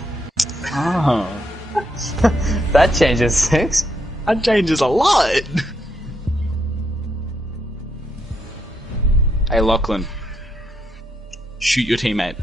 Oh. That changes things. That changes a lot. hey, Lachlan. Shoot your teammate.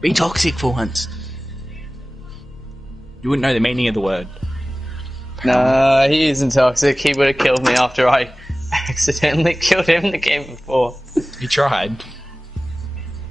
Be toxic for once. You wouldn't know the meaning of the word. No, he isn't toxic. He would have killed me after I accidentally killed him the game before. He tried.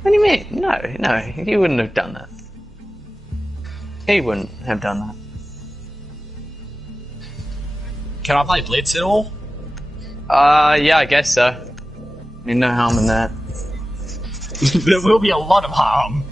What do you mean? No, no, he wouldn't have done that. He wouldn't have done that. Can I play Blitz at all? Uh, yeah, I guess so. I mean, no harm in that. there will be a lot of harm.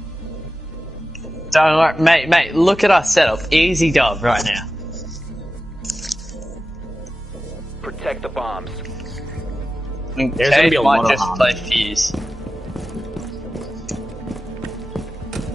Don't worry, mate, mate, look at our setup. Easy dub right now. Protect the bombs. I mean, There's gonna be a might lot of just harm. play Fuse.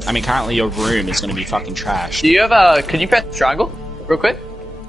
I mean, currently your room is going to be fucking trash. Do you have a, Can you press triangle, real quick?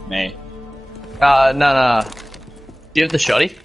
Me. Uh, no, no. Do you have the shotty?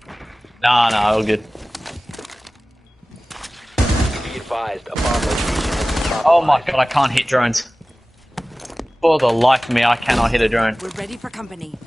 Nah, nah, all good. Be advised, a bomb location has been Oh my god, I can't hit drones. For the life of me, I cannot hit a drone. We're ready for company.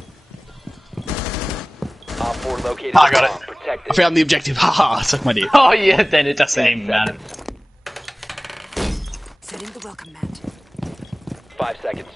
Op 4 located I a got it. Protect I found the objective. Haha, suck my dick. Oh yeah, then it doesn't even matter. the welcome mat. Five seconds.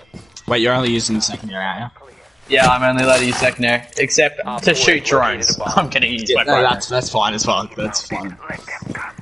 Wait, you're only using the secondary, aren't you? Yeah, I'm only allowed to use secondary, except Op to shoot drones. I'm gonna use my No, that's that's fine as well. That's fine. Let them come.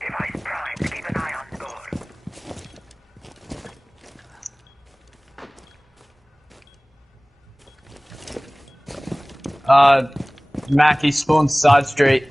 Device primed. Keep an eye on door. Uh, Mackie spawns side street.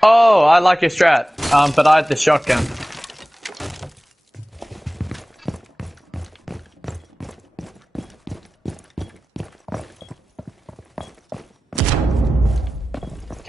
Oh, I like your strat, um, but I had the shotgun.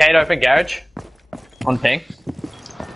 Kate, open garage. On ping.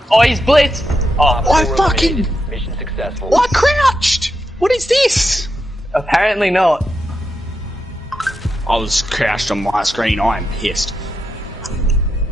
Oh, he's blitzed! Oh, I fucking. Mission successful. I crouched. What is this? apparently not. I was crouched on my screen. I am pissed.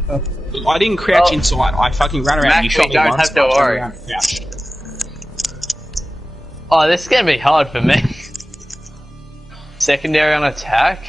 I didn't crouch Oh. inside. I fucking ran around. Max, you shot you me don't once, have to worry. around and crouched. Oh, this is gonna be hard for me. Secondary on attack?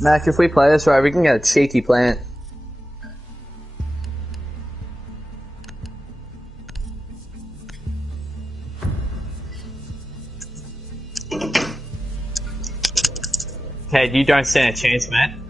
Mac, if we play this right, we can get a cheeky plant. Okay, you don't stand a chance, man.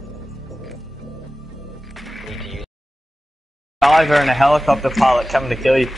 Diver and a helicopter pilot coming to kill you.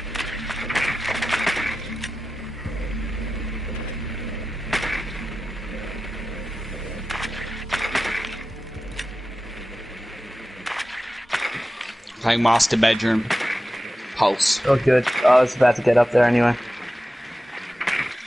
Playing master bedroom. Pulse. Oh, good. I was about to get up there anyway.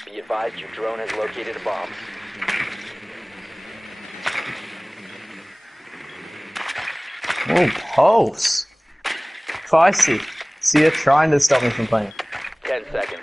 Be advised your drone has located a bomb. Oh, pulse. Feisty. See, you're trying to stop me from playing. Ten seconds.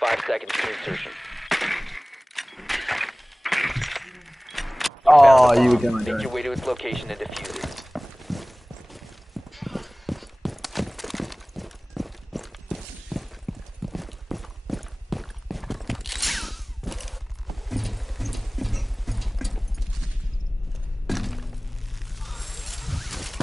Five seconds to insertion. Oh, Found the you were bomb. gonna do Make it. your way to its location and defuse it.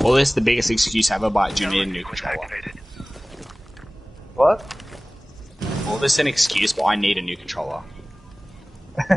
Well, this is the biggest excuse ever, but you need a new controller. What? Well, this is an excuse, but I need a new controller.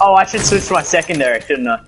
oh, I should switch to my secondary, shouldn't I?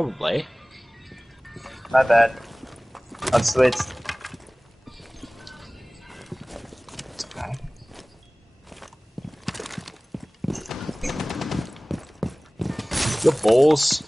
Probably. My bad. I've switched. Okay. Your balls.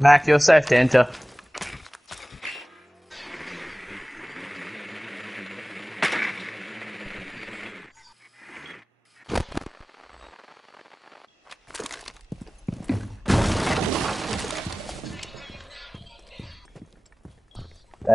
Mac, you're safe to enter.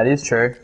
That is true.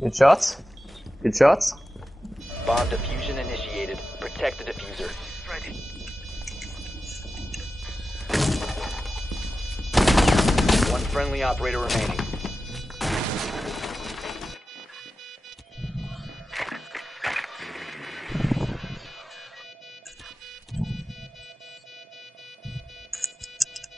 Good shots. Good shots. Bomb diffusion initiated. Protect the diffuser. Ready. One friendly operator remaining.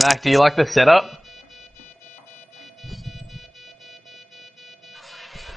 Mac, do you like the setup?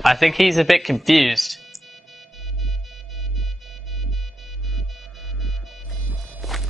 I think he's a bit confused.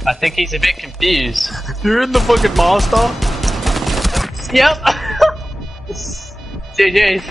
I think he's a bit confused. You're in the fucking master. Yep. GG's.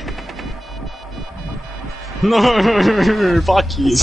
No, fuck you.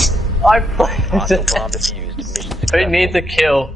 I Hostile played bomb defused. Mission Who successful. needs a kill?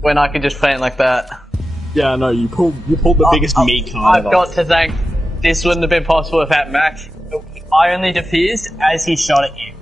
when I can just plant like that. Yeah, no, you pulled you pulled the biggest I- meat card. I've got to thank. This wouldn't have been possible without Mac. I only defused as he shot at you.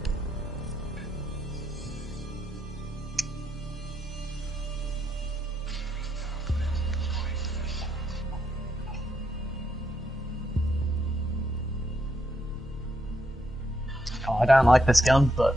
Oh, I don't like this gun, but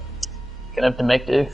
gonna have to make do.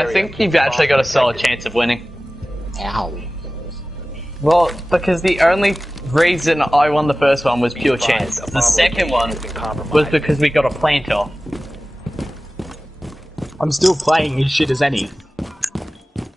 I think you've actually got a solid chance of winning. Ow. Well, because the only reason I won the first one was pure chance. The second one has been compromised. was because we got a plant off. I'm still playing as shit as any.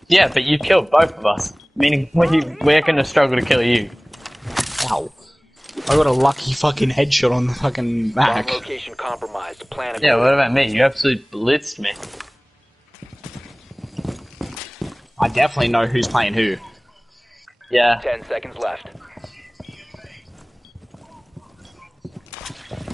Yeah, but you killed both of us. Meaning we, we're gonna struggle to kill you. Ow. I got a lucky fucking headshot on the fucking Bomb Mac. location compromised. Plan Yeah, what about me? You absolutely blitzed me. I definitely know who's playing who. Yeah. Ten seconds left.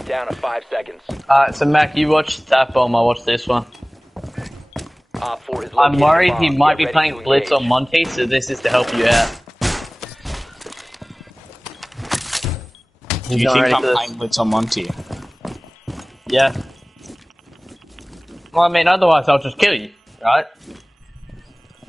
Down to five seconds. Alright, so Mac, you watch that bomb, I watch this one. Op 4 is I'm worried he might Get be playing Blitz engage. on Monty, so this is to help you out. Do you think I'm this. playing Blitz on Monty? Yeah. Well, I mean, otherwise I'll just kill you, right?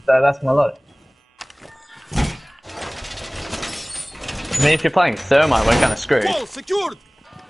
So that's my logic. I mean, if you're playing Thermite, we're kind of screwed. Wall secured!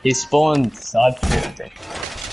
He spawned side street, I think.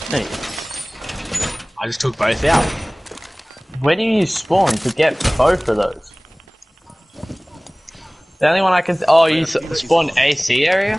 Hey, I just took both out. where do you spawn to get both of those? The only one I can. Oh, you s- spawned AC area?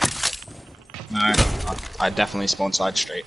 No, I, I definitely spawn side street.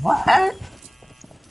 What?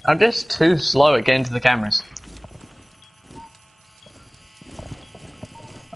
I'm just too slow at getting to the cameras.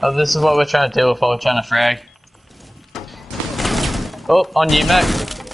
Oh, this is what we're trying to do with while we're trying to frag. Oh, on you, Mac.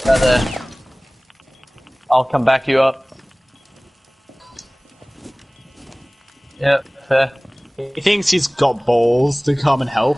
Right there. I'll come back you up. Yep, fair. He thinks he's got balls to come and help.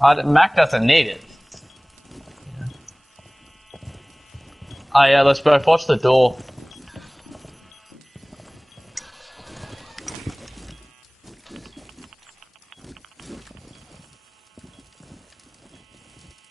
Uh, Mac doesn't need it. Oh yeah, let's both watch the door.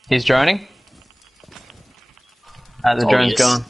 He's droning. Uh, the Oh, drone's yes. gone.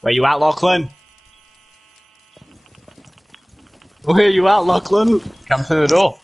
Where you at, Lachlan? Where you at, Lachlan? Come through the door.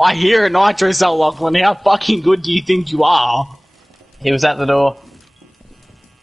I hear a nitro cell, Lachlan. How fucking good do you think you are? He was at the door.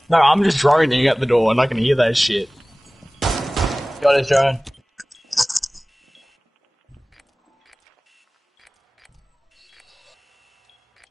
No, I'm just droning at the door and I can hear that shit. Got his drone.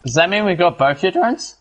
Does that mean we got both your drones?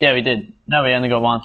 Yeah, we did. No, we only got one.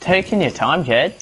Taking your time, kid.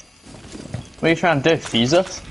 What are you trying to do? Fuse us?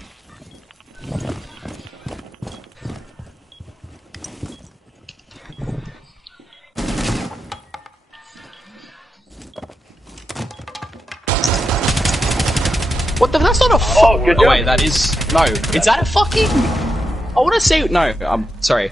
Oh, good job. wait, that is no. Is that a fucking? I want to see. No, I'm sorry.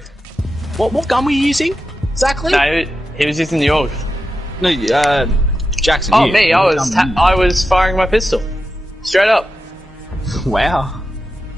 What what gun were you using exactly? No, he was using the org. No, uh, Jackson. Oh, you. me, I was, ta- I was firing my pistol. Straight up. wow.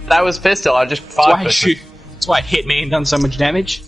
That was pistol, I just That's why, fired shoot, that's why it hit me and done so much damage.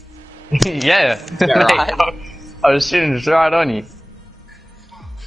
yeah. Right. I was shooting right on you.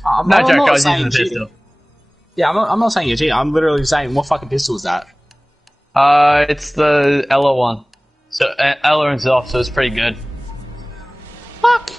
I'm, No joke, I was using the pistol. Yeah, I'm not, I'm not saying you're cheating. I'm literally saying what fucking pistol is that? Uh, it's the Ela one. So, uh, Ela is off, so it's pretty good. Fuck.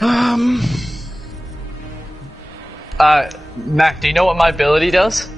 Um. Uh, Mac, do you know what my ability does?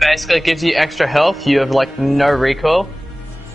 Basically, it gives you extra health, you have like no recoil,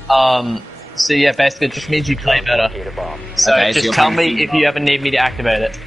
Um, so yeah, basically it just means you play better. Locate a bomb. So Okay, just you're tell me if you ever need me to activate it.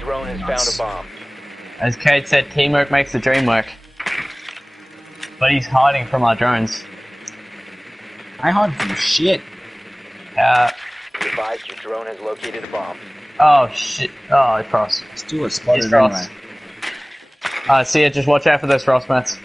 Drone has found a bomb. As Kate said, teamwork makes the dream work. But he's hiding from our drones. I hide from shit. Uh, Be advised your drone has located a bomb. oh shit. Oh, Frost. Still a He's spotted Frost. anyway. Uh, see ya, just watch out for those Frost mats.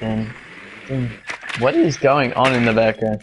Dun, dun. What is going on in the background?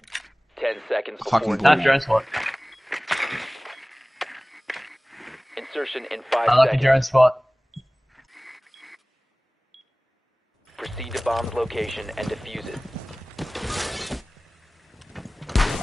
Ten seconds Fucking before Not drone spot. insertion in five I like a seconds. drone spot. Proceed to bomb's location and defuse it.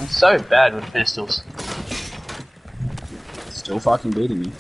I'm so bad with pistols. Still fucking beating me.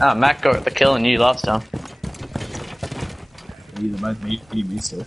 Ah, Matt got the kill on you last time. Either me, me still.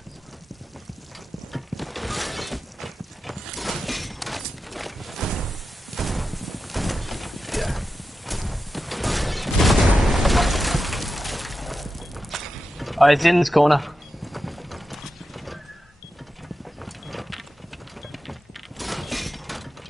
Oh, he's in this corner.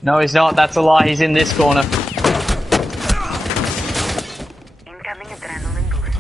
No, he's not. That's a lie. He's in this corner. Incoming adrenaline boost.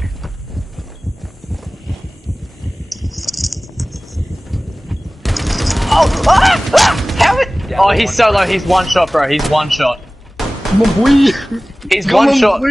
Oh, ah, ah, how it? Oh, he's so low. He's one shot, bro. He's one shot. Come on, boy! He's one shot.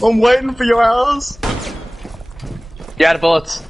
I'm waiting for your ass! You out of bullets.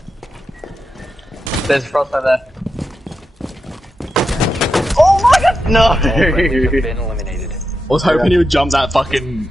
There's a frost over there. Oh my god! All friendlies have No! been eliminated. I was hoping he would jump that fucking.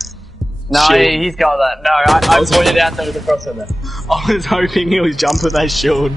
no, Shield. he's got that. No, I, I pointed out there was a frost over there. I was hoping he was jumping that shield.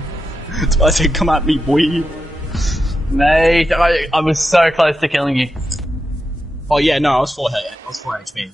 That's why I said, come at me, boy. Mate, I, I was so close to killing you. Oh yeah, no, I was 4 hit. I was 4 HP.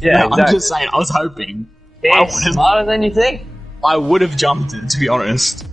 Yeah, No, I'm just saying, I was hoping. I would've- smarter than you think. I would have jumped it, to be honest.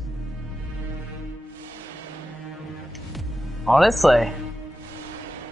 Honestly.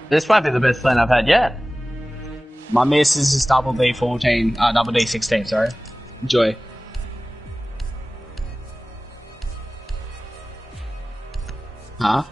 This might be the best plan I've had yet. My missus is double D14, uh, double D16, sorry. Enjoy. Huh?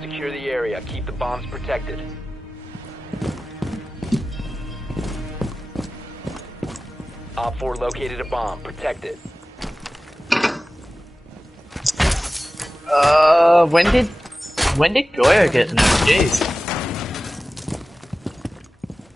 Secure the area. Keep the bombs protected. Op 4 located a bomb. Protect it. Uh, when did when did Goyo get in Jeez.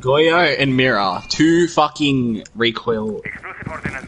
Goyo and Mira, two fucking recoil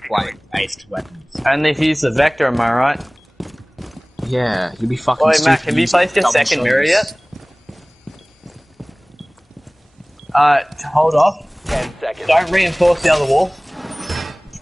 like, based weapons. And if he's the Vector, am I right? Yeah, you'd be fucking Oi, stupid Mac, have you using placed your double second mirror shots. yet? Uh, hold off. Ten seconds. Don't reinforce the other wall.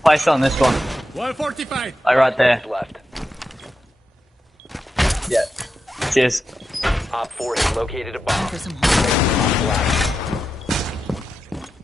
Place it on this one. 145. Like right there. Left. Yeah. Cheers. Op 4 has located a bomb.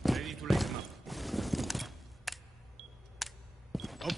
Ready to light them up.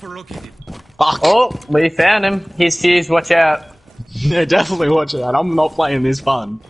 Up for located. Fuck! Oh, we found him. He's fused. Watch out. Yeah, definitely watch out. I'm not playing this fun.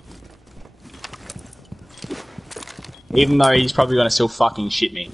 Even though he's probably gonna still fucking shit me.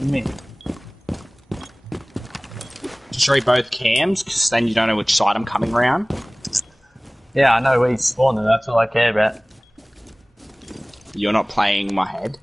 Me. Destroy both cams, because then you don't know which side I'm coming around. Yeah, I know where he's spawning. That's all I care about. You're not playing my head.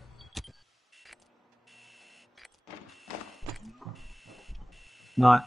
No.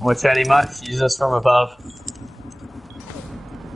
Watch out, he might fuse us from above.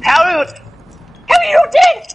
How are How do you dead?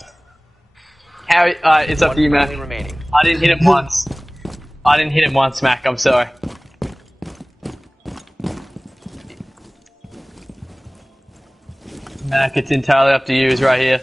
How? Uh, it's up to you, Mac. friendly remaining. I didn't hit him once. I didn't hit him once, Mac. I'm sorry. Mac, it's entirely up to you. He's right here.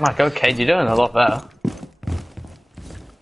Mac, okay, you're doing a lot better.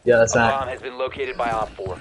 Yeah, that's A Mac. bomb has been located by Op 4.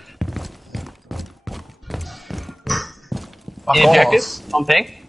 Fuck Any off. objectives? On ping?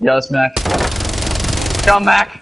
Yeah, that's Mac. Come, Mac.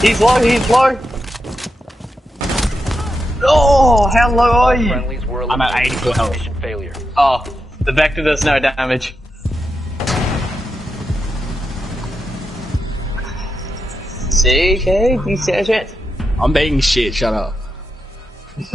He's low, he's low. Oh, how low are you? I'm at eliminated. 80 health. Mission failure. Oh, the vector does no damage. CK, sergeant. I'm being shit, shut up.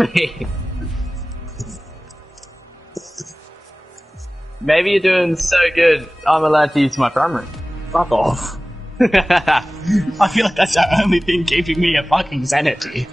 Maybe you're doing so good, I'm allowed to use my primary. Fuck off. I feel like that's the only thing keeping me a fucking sanity.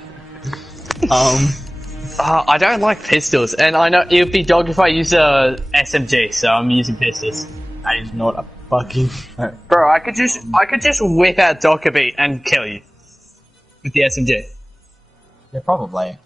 Um, Uh, I don't like pistols, and I know it would be dog if I use a SMG, so I'm using pistols. that is not a fucking. Bro, I could just I could just whip out Dokkaebi and kill you with the SMG. Yeah, probably.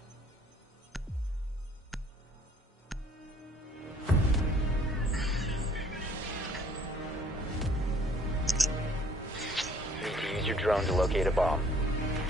Need to use your drone to locate a bomb.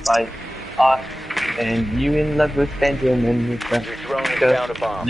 Like, I and you in love with Benjamin. with Your drone has found a bomb.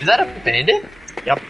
Is that a bandit? Yep.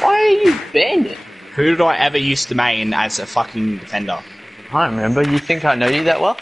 Why are you bandit? Who did I ever used to main as a fucking defender? I don't remember. You think I know you that well?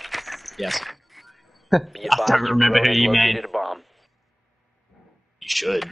Yes. I don't remember who you has made. a bomb. You should.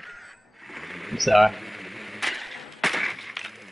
I'm sorry.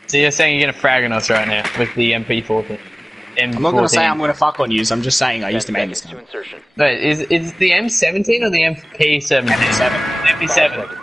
So you're saying you're gonna frag on us right now with the MP40? M14. I'm not gonna say I'm gonna fuck on you, I'm just saying I used to main this seconds time. insertion. Wait, is is the M17 or the MP17? MP7. MP7.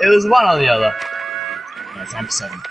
It was one or the other. Yeah, it's MP7.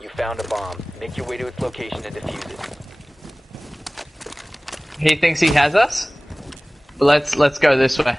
You found a bomb. Make your way to its location and defuse it. He thinks he has us. Let's let's go this way.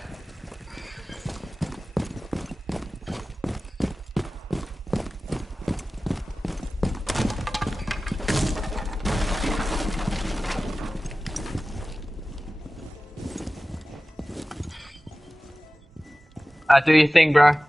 Uh, do your thing, bro.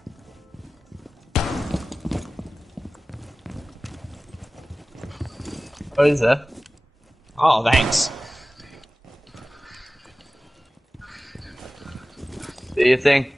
What is? Oh, thanks. Do your thing.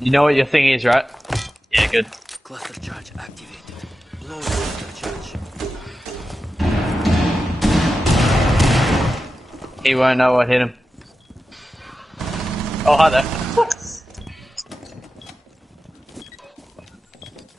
You know what your thing is, right? Yeah, good. Cluster charge activated. Low cluster charge. He won't know what hit him. Oh, hi there.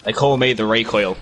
They call me the recoil.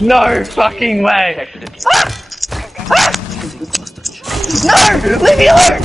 No fucking way! Protect the diffuser. Using cluster charge. No! Leave me alone!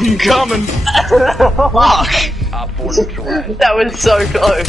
I'm coming. Fuck. Op 4 neutralized. That was so close.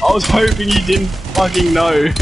I was hoping you didn't fucking know.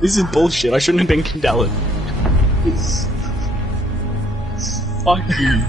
This is bullshit. I shouldn't have been Candela. Fuck you.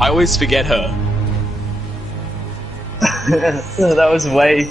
I always forget her. that was way.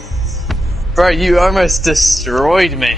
Bro, you almost destroyed me.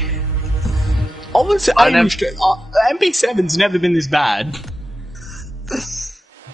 Was I never-. Uh, MP7's never been this bad.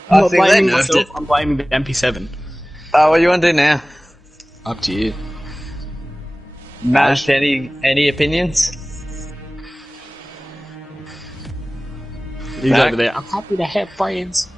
I'm not blaming myself. it. I'm blaming the MP7. Uh, what do you want to do now? Up to you. Matt, any any opinions? He's Mac? over there. I'm happy to have friends.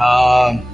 Um,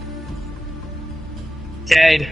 Cade,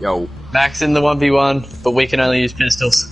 Yo. Max in the one v one, but we can only use pistols.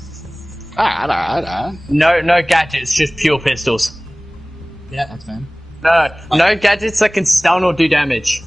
Alright, alright, alright. No, no gadgets, just pure pistols. Yeah, that's fine. No, no gadgets that can stun or do damage.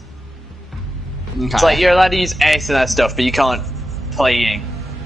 Okay. It's like you're allowed to use ace and that stuff, but you can't play Ying.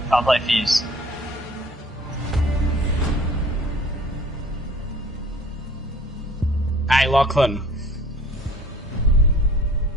Can't play Fuse. Hey, Lachlan.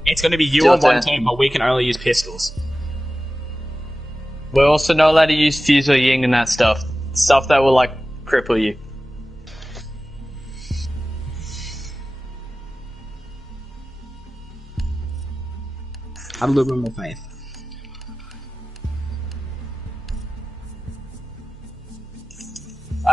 It's gonna be you Your on one team, but we can only use pistols. We're also not allowed to use Fuse or Ying and that stuff. Stuff that will like cripple you. Have a little bit more faith.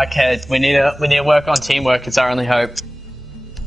Okay, we need to we need to work on teamwork. It's our only hope.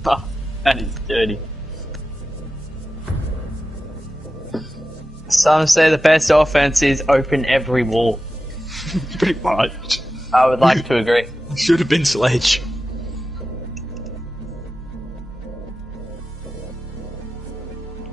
Oh, that is dirty. Some say the best offense is open every wall. Pretty much. I would like to agree. Should have been Sledge.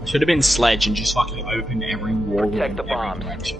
I should have been sledge and just fucking opened every wall Protect the every bombs.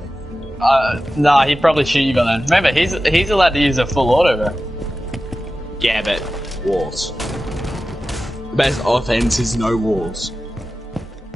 Uh, nah, he'd probably shoot you by then. Remember, he's he's allowed to use a full auto, bro. Yeah, but walls. The best offense is no walls.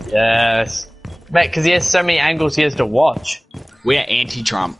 Yes. Mate, because he has so many angles he has to watch. We are anti-Trump.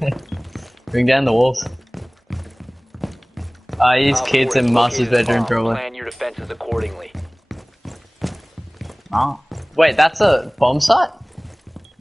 Bring down the walls. Uh, he's Op kids in has master's bedroom, probably. Plan your defenses accordingly. Ah, Wait, that's a bomb site?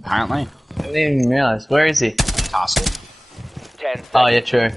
apparently. I didn't even realize. Where is he? Castle. Ten seconds. Oh, yeah, true.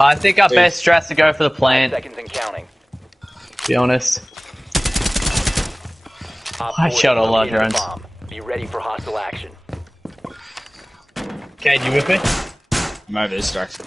I think our Dude. best strat's to go for the Five plant, seconds and counting. to be honest. Op I four shot has all our located a drones. bomb. Be ready for hostile action. Cade, you with me? I'm over this direction.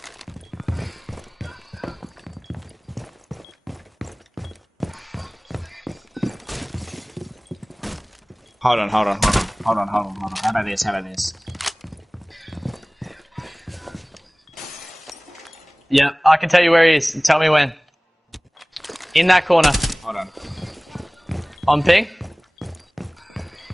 Hold on, hold on, hold on, hold on, hold on, hold on. How about this? How about this? Yeah, I can tell you where he is. Tell me when. In that corner. Hold on. On ping.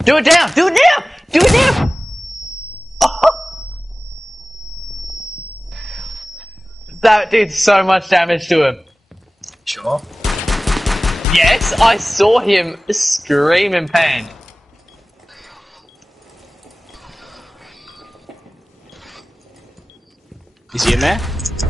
Do it down! Do it down! Do it down! Oh. That did so much damage to him. Sure. Yes, I saw him scream in pain. Is he in there?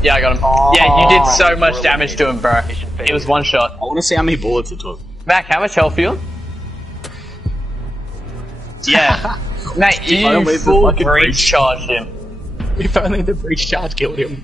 Yeah, I got him. yeah, you did so much damage to him, bro. It was one shot. I want to see how many bullets it took. Mac, how much health are you on? Yeah. Mate, If only you full breach charged him. If only the breach charge killed him.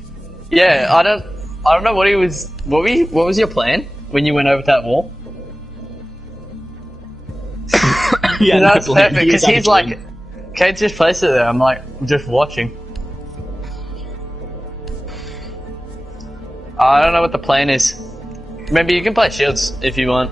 Yeah, I don't I don't know what he was what were you, what was your plan when you went over that wall? yeah, No, that's perfect because is he's like Kate just placed it there. I'm like just watching. I don't know what the plan is. Maybe you can play shields if you want.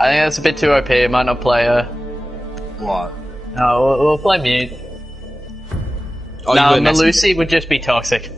I think that's a bit too OP. It might not play uh What? No, we'll, we'll play mute. Oh, no, you've got, an SMG. Melusi would just be toxic.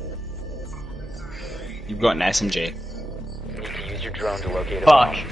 you've got an SMG. You need to use your drone to locate a Fuck. bomb.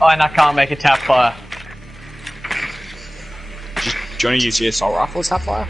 Oh, and I can't make a tap fire. Just, do you want to use your assault rifle as tap fire?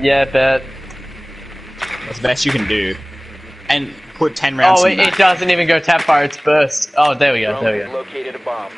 Yeah, bet. That's the best you can do. And put 10 rounds Oh, in it, it doesn't even go tap fire, it's burst. Oh, there we go, there we go. located a bomb.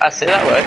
I see that way.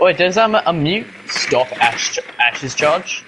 Wait, does um, a mute stop Ash, Ash's charge?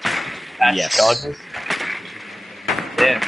Ash Yes. charges? Yeah.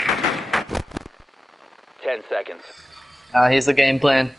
Ten seconds. Uh, here's the game plan.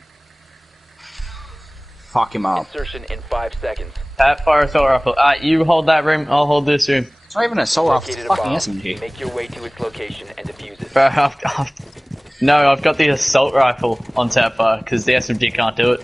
Fuck him up. Insertion in five seconds. Tap fire, assault rifle. Uh, you hold that room, I'll hold this room. It's not even an assault rifle, it's Located a a fucking. SMG. Make your way to its location and defuse it. Bro, I've, I've, no, I've got the assault rifle on tap fire because the SMG can't do it.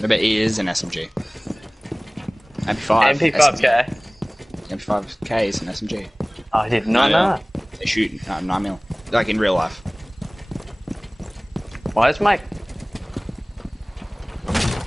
I bet he is an SMG. MP5. MP5K. MP5K is an SMG. I did not know. no. that. They shoot uh, 9 mil. Like in real life. Why is my...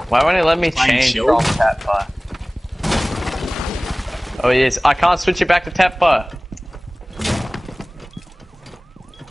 Why won't it let me Playing change shield? from tap fire? Oh yes, I can't switch it back to tap fire.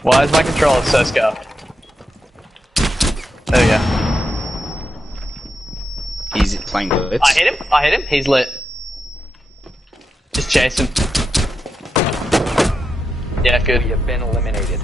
Why is my controller so scuffed? There we go. He's playing blitz. I hit him, I hit him, he's lit. Just chase him. Yeah, We good. have been eliminated.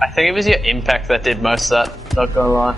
I think it was your impact that did most of that, not gonna lie.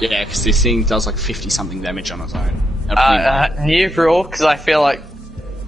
Yeah, because this thing does like 50 something damage on its own. Uh, uh, you rule, because I feel like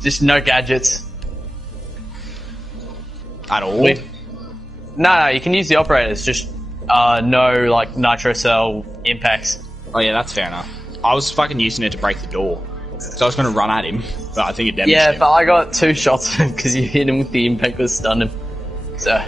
just no gadgets. At all? We- No, no, you can use the operators, just uh, no like nitro cell impacts. Oh yeah, that's fair enough. I was fucking using it to break the door. So I was going to run at him, but I think it damaged Yeah, him. but I got two shots because you hit him with the impact that stunned him. So,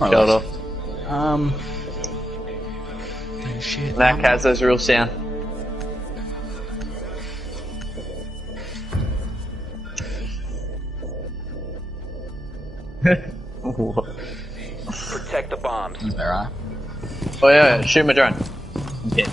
or off. Um. Oh, Shit. That has those real sound. oh Protect the bombs. oh yeah, shoot my drone. Yeah.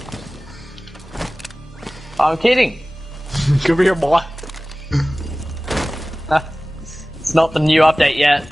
I'm kidding. Come here, boy. It's not the new update yet.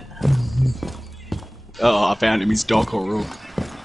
Oh, I found him. He's Doc or Rook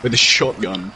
with a shotgun.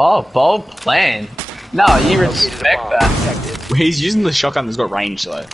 Oh, bold plan. No, you respect that. Protect it. He's using the shotgun that's got range though.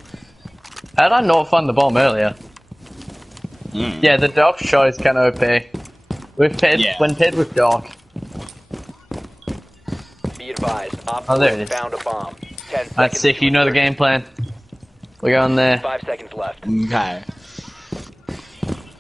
How did I not find the bomb earlier? Mm. Yeah, the doc is kind of OP. With paired, Yeah. when paired with doc. Be advised. Op Oh, there it is. Found a bomb. Ten. That's sick. You know the game plan. We're going there. Five seconds left. Okay.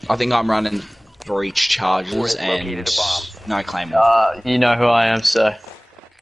I think I'm running breach charges and located a bomb. no claymore. Uh, you know who I am, sir. so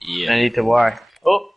no yeah. need to worry. Oh,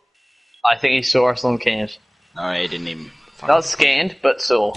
I think he saw us on cams. No, he didn't even. fucking- Not scanned, but saw.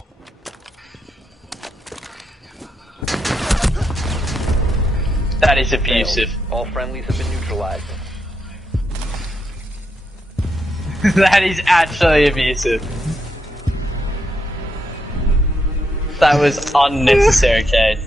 That is abusive. All friendlies have been neutralized. that is actually abusive. That was unnecessary, Cade.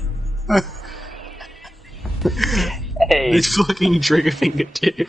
Hey, His fucking trigger finger too.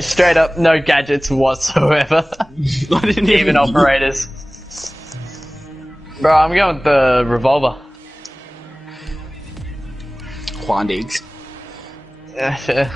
straight up, no gadgets whatsoever. I didn't Even operators. Bro, I'm going with the revolver. Juan Diggs. yep.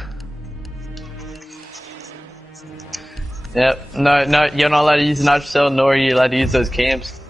No, no, you're not allowed to use the nitro cell, nor are you allowed to use those cams.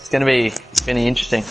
It's gonna be, it's gonna be interesting.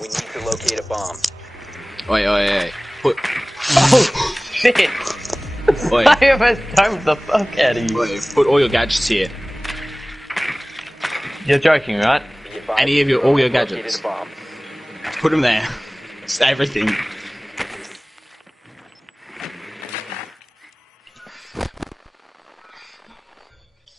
We need to locate a bomb. Wait, wait, wait. Put. Oh, shit! Wait, I almost dumped the fuck out of you. wait. Put all your gadgets here. You're joking, right? Any of your- all your gadgets. Put them there. Just everything.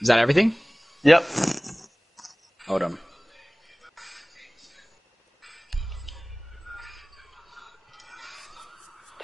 Is that everything? Yep. Hold on.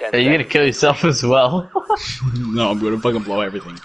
Ten Are you gonna kill yourself as well? No, I'm gonna fucking blow everything.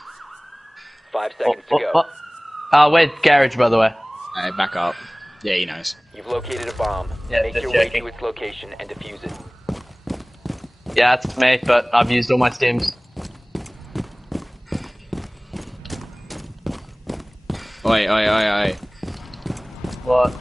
Five seconds to oh, go. oh. Uh, we're garage, by the way. Hey, back up. Yeah, he knows. You've located a bomb. Yeah, Make just your way to its location and defuse it. Yeah, it's me, but I've used all my stims. Oi, oi, oi, oi. What?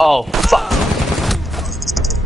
Oh, fuck!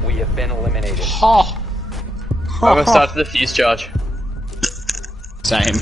We have been eliminated. Oh. I'm gonna start the fuse charge. Same.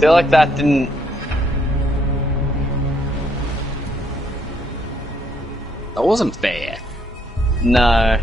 feel like that didn't. That wasn't fair. No.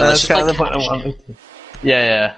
Yeah, Uh, that's kind play of the point I cash. wanted. Yeah, yeah.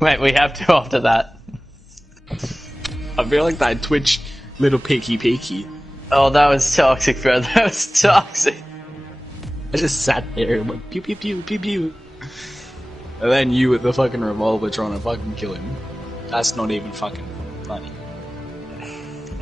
Mate, we have to after that. I feel like that Twitch little peeky peeky. Oh, that was toxic, bro. That was toxic. I just sat there and went pew pew pew pew pew. And then you with the fucking revolver trying to fucking kill him. That's not even fucking funny.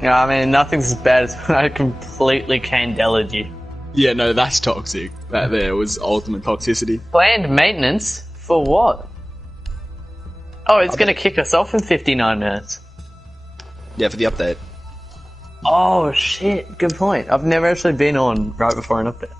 Yeah, I mean, nothing's as bad as when I completely candeled you. Yeah, no, that's toxic. That mm. there was ultimate toxicity. Planned maintenance? For what? Oh, it's gonna kick us off in 59 minutes. Yeah, for the update. Oh, shit. Good point. I've never actually been on right before an update.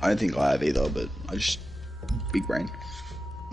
I don't think I have either, but I just big brain.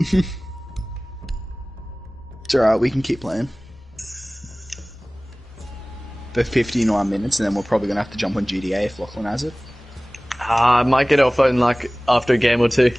it's alright, we can keep playing. For 59 minutes, and then we're probably gonna have to jump on GTA if Lachlan has it. Ah, I might get off in like after a game or two.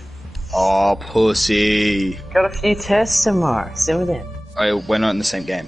Oh, pussy. Got a few tests tomorrow. Simmer down. Oh, we're not in the same game.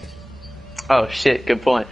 Oh shit, good point.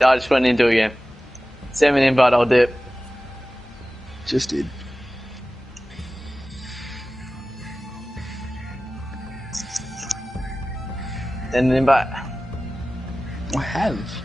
I just went into a game. Send me an invite, I'll dip. Just did. Send an invite. I have.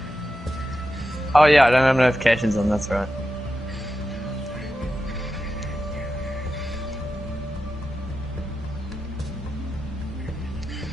Oh yeah, I don't have notifications on, that's right.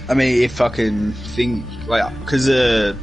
I mean, if fucking thing like because the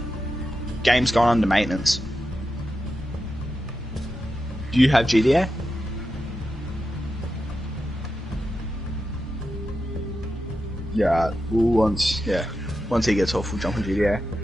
game's gone under maintenance. Do you have GTA? Yeah, once yeah, once he gets off, we'll jump on GTA.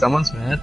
Someone's mad.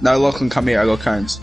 No, Lachlan, come here. I got cones.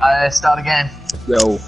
Uh, start again. Yo.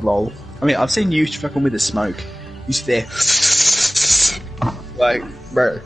Lol. I mean, I've seen you fucking with the smoke. You there? like, bro.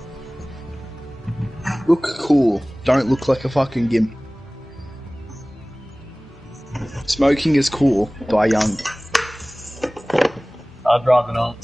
Look cool. Don't look like a fucking gimp. Smoking is cool. Die young. I'd rather not.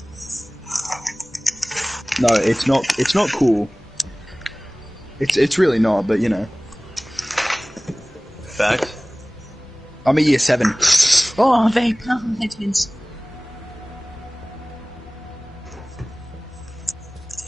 No, it's not. It's not cool. It's it's really not. But you know, Fact. I'm a year seven. Oh, vape. Oh, vitamins.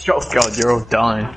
Oh god, you're all dying.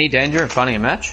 Any danger of finding a match?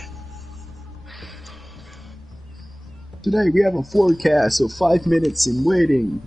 Today we have a forecast of five minutes in waiting.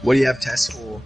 What do you have tests for,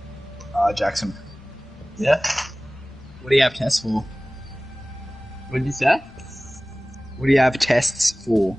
uh, Jackson? Yeah. What do you have tests for? What'd you say? What do you have tests for?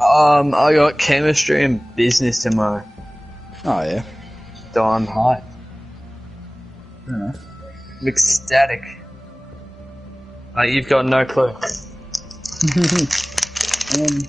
Um, I got chemistry and business tomorrow. Oh yeah. Damn high. Fair enough. I'm ecstatic. Like, you've got no clue. Um,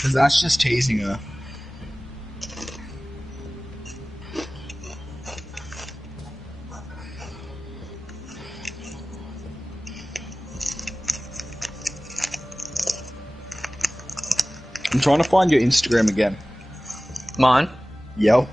Cause that's just tasing her. Trying to find your Instagram again. Mine? Yep.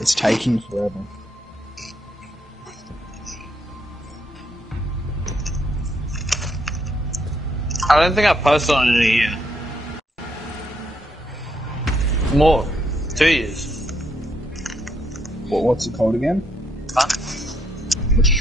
It's taking forever. I don't think I posted on it in a year. More. Two years. What, what's it called again?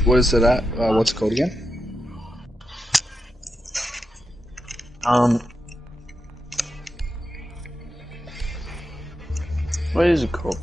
what is it at? Uh, what's it called again? Um. What is it called?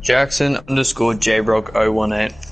Jackson underscore JBrock018.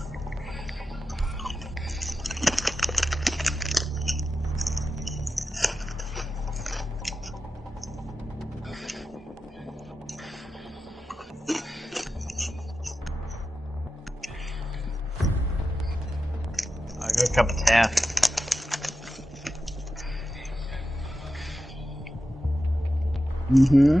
Mm-hmm.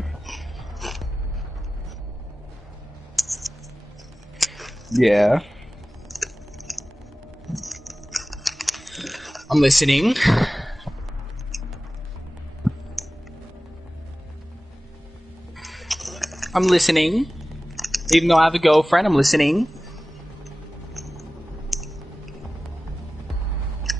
Yeah. I'm listening. I'm listening. Even though I have a girlfriend, I'm listening.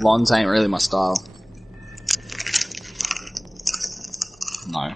Lons ain't really my style. No.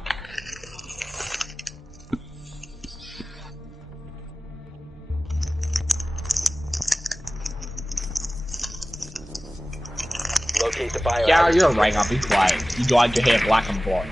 Locate the bio. Gary, you're a ringer. Be quiet. You dyed your hair black and blonde.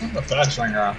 I'm the first ringer.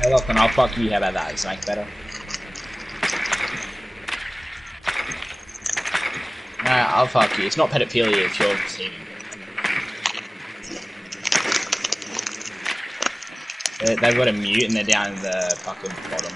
Hey, look, and I'll fuck you. How about that? Is that better? Nah, I'll fuck you. It's not pedophilia if you're receiving. They- They've got a mute and they're down in the fucking bottom.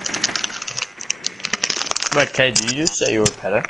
Wait, Kate, did you just say you were a pedo?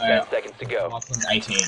Oh, Ten seconds to go. Lachlan's 18.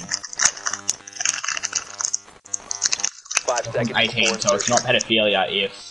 Five seconds. 18, so it's not pedophilia if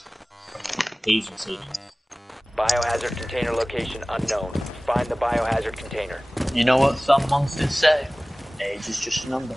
he's receiving. Biohazard container location unknown. Find the biohazard container. You know what some monsters say? Age is just a number.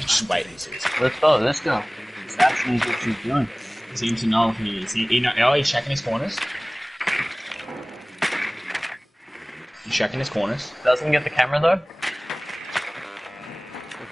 Just wait and activated. see. Let's go, let's go. This action is what she's doing. Seems to know if he is. He, he know, oh, he's checking his corners. He's checking his corners. Doesn't get the camera though.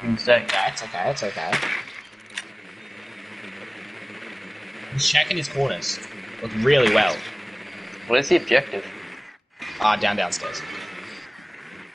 Looking mistake. Yeah, it's okay, it's okay. He's checking his corners. Look really well. Where's the objective? Ah, down downstairs.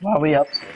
Why are we upstairs?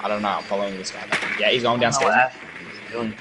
I don't know, I'm following this guy. Yeah, he's going I don't know downstairs. what Ash doing.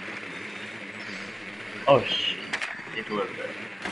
Oh shit. People over.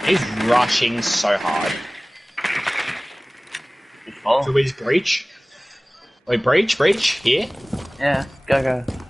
He's rushing so hard. Just follow. So we just breach? Wait, breach, breach, here? Yeah, go go.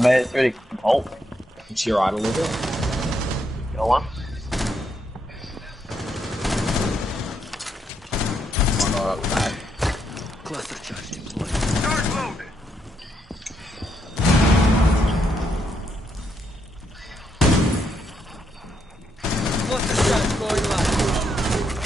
I made it through the oh, To your right a little bit. go on. One more up the back. Cluster charge deployed. Start loading.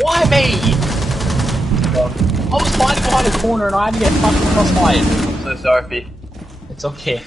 Why me? I was hiding behind a corner and I had to get fucking crossfired. I'm so sorry, P. It's okay.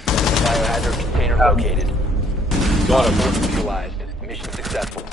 Biohazard container Um, located. Got him. Neutralized. Mission successful.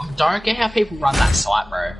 I don't get how people run that site, bro.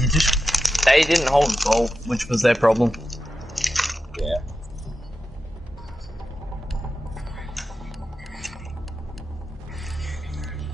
You just they didn't hold the ball, which was their problem. Yeah.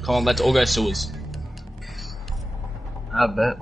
Come on, let's all go sewers. I bet.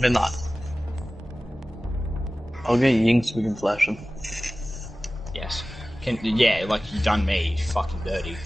Midnight. I'll get Ying so we can flash him. Yes. Can, yeah, like you done me, fucking dirty.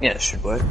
Yeah, it should work.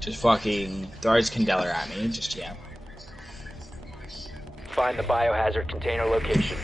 Just fucking throws Candela at me, just yeah. Find the biohazard container location.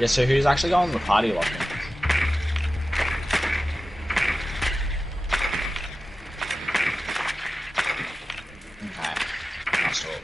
Yeah, so who's actually going to the party lock in? Okay. Nice talk.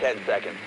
Ten seconds.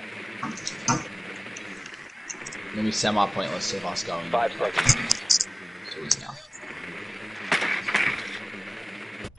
Gonna be semi pointless if us going. Five seconds.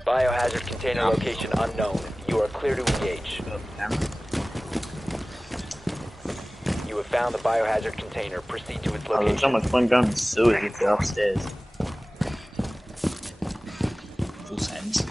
Biohazard container location unknown. You are clear to engage. You have found the biohazard container. Proceed to its Oh, so location. much fun going to sewage if they're upstairs. Full sense.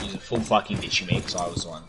He's a full fucking ditchy me because I was the one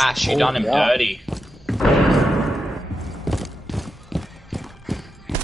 Ash, you done him dirty.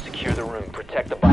Secure the room. Protect the bio.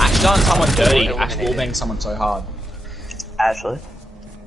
Ash done someone dirty. Ash wallbanged someone so hard. Ashley.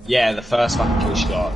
Yeah, the first fucking kill she got.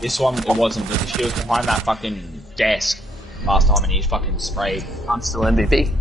This one, it wasn't because she was behind that fucking desk last time and he fucking sprayed. I'm still MVP.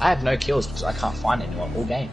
I have no kills because I can't find anyone all game.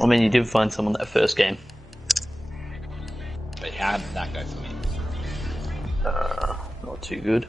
I mean, you did find someone that first game. But how did that go for me? Uh, not too good.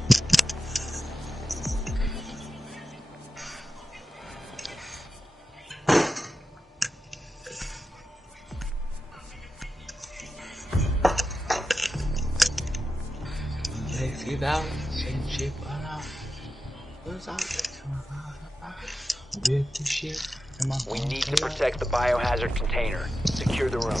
Biohazard container. Secure the room.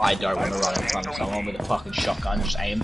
I don't want to run in front of someone with a fucking shotgun, just aim.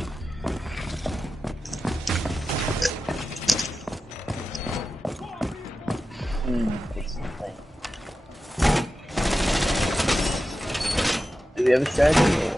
Do we have a strategy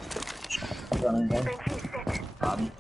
or running down? Um,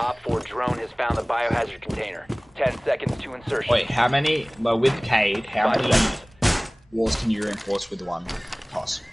Op 4 drone has found the biohazard container. 10 seconds to insertion. wait, how many, well, with Kaid, how many walls can you reinforce with one toss? Do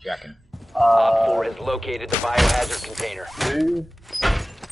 you reckon? Op Uh, 4 has located the biohazard container. two,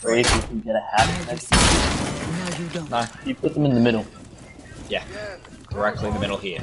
three, if you can get a hat. Now you don't. No. You put them in the middle. Yeah. Directly in the middle here.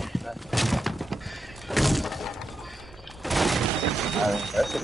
That's it.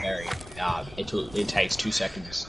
Very. Uh, it, it takes two seconds.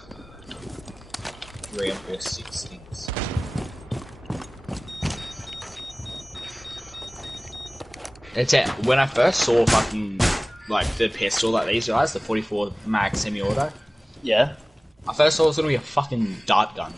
Three to Reinforce six things. It's it. When I first saw fucking like the pistol that these guys, the 44 mag semi-auto, Yeah. I first thought it was gonna be a fucking dart gun.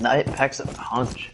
No, it packs a punch.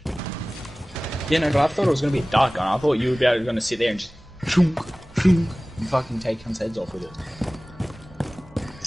Yeah, no, but I thought it was gonna be a dart gun. I thought you would be able, gonna sit there and just shunk, shunk, and fucking take cunts' heads off with it.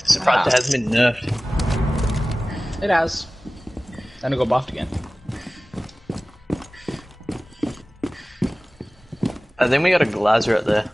Surprised Ah. it hasn't been nerfed. It has. Then it got buffed again. I think we got a glazer out there.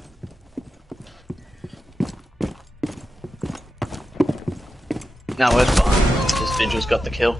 No, we're fine. This Vigil's got the kill.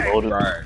Told him. Bro.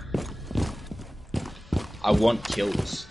I want kills.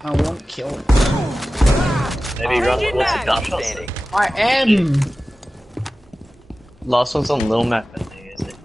I want kills. Maybe run Op lots of four standing. I am! Last one's on little map, I think, is it?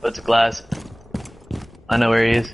What's a glass? I know where he is.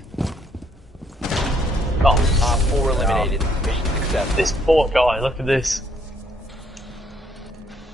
Oh, Op 4 eliminated. Mission successful. this poor guy, look at this.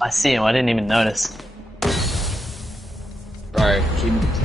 I see him, I didn't even notice.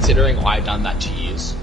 Considering I've done that to years.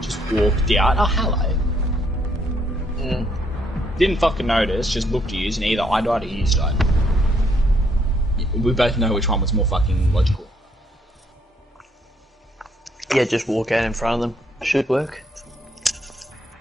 Just walked out. Oh, hello. Mm. Didn't fucking notice, just looked at you, and either I died or you died. We both know which one was more fucking logical. Yeah, just walk out in front of them. Should work.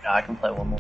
No, I can play one more.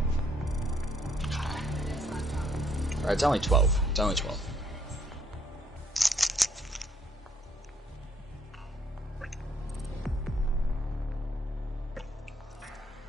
Right, it's only 12. It's only 12.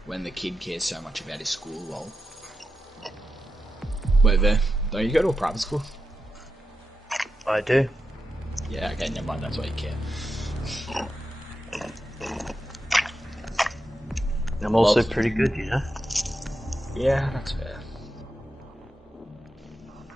When the kid cares so much about his school, lol. Wait, there. Don't you go to a private school? I do. Yeah, okay, never mind, that's why you care. I'm also pretty good, you know? Yeah, that's fair.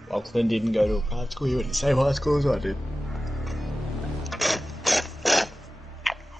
Well, Clint didn't go to a private school, you went to the same high school as I did.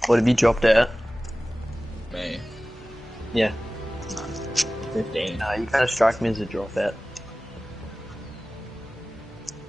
What have you dropped out? Me, Yeah. 15. No, you kind of strike me as a dropout.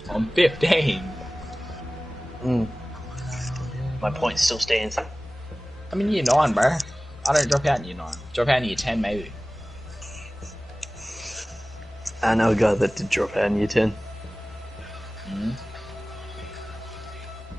I'm 15! Mm. My point still stands. I'm in year 9, bro. I don't drop out in year 9. Drop out in year 10, maybe. I know a guy that did drop out in year 10.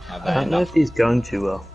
How I don't know if he's going too well.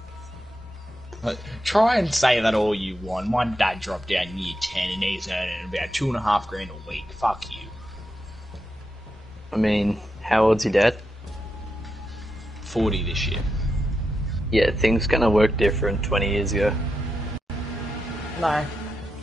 But try and say that all you want. My dad dropped out in year 10 and he's earning about two and a half grand a week. Fuck you. I mean, how old's your dad? 40 this year. Yeah, things gonna work different 20 years ago. No.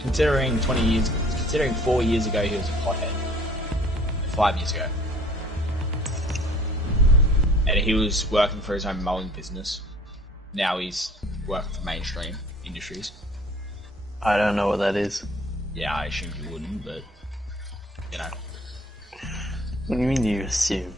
Considering 20 years, considering four years ago he was a pothead. Five years ago. And he was working for his own mowing business. Now he's working for mainstream industries. I don't know what that is. Yeah, I assumed you wouldn't, but, you know. What do you mean you assume?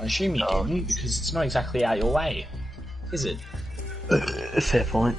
I assume you Oh. didn't, because it's not exactly out your way. Is it? Fair point.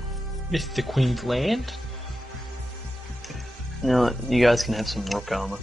Mr. Queensland? You know what? You guys can have some rock armor.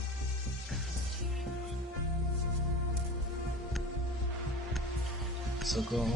So go on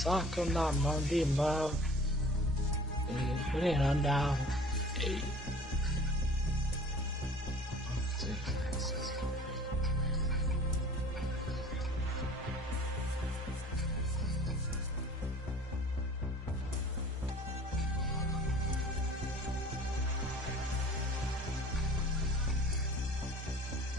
suck on that Monday mouth, put it on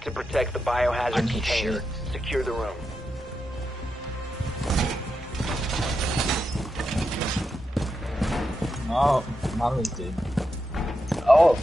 need to protect the biohazard container. shirt. Secure the room. Oh, no, mother's dead. Oh.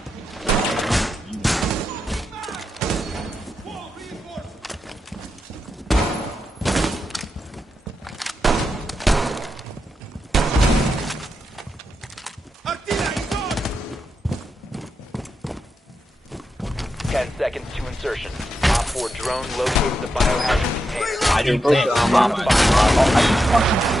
Container. I. Uh,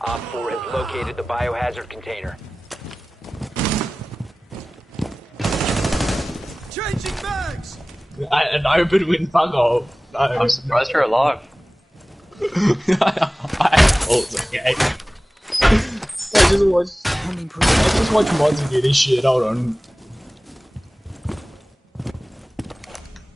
Op 4 has located the biohazard container. Changing bags! I, an open wind bug off. No. I'm surprised you're alive. I also oh, okay. I just watched. I just watched Mozzie do this shit. Hold on.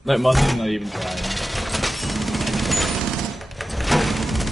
No, Mozzie's not even trying.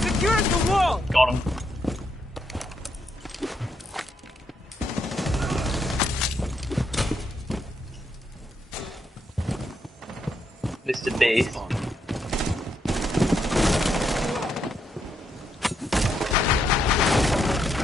Secure the wall! Got him. Mr. Beast.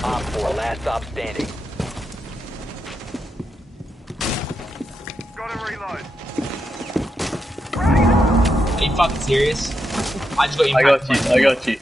Op 4 last stop standing. Gotta reload. Are you fucking serious? I just got I got you, I got you.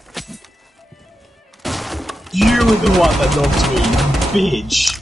You were the one that knocked me, you bitch.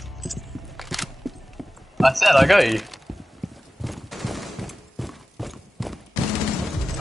I said I got you.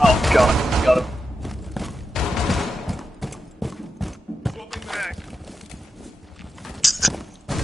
Oh god, got him.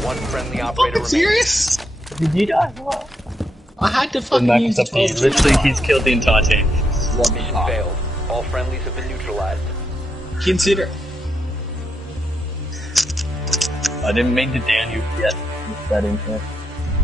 One friendly operator Fucking serious? Did you die? What? I had to The fucking Mac use is the up to you. torch. Literally, he's killed the entire team. What the Mission fuck? failed. All friendlies have been neutralized. Consider. I didn't mean to down you yet. With that info.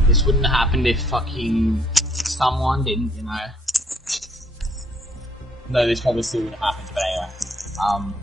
This wouldn't have happened if fucking someone didn't, you know. No, this probably still would have happened, but anyway. Um.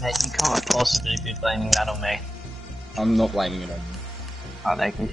Mate, you can't possibly be blaming that on me. I'm not blaming it on you. Oh, thank you.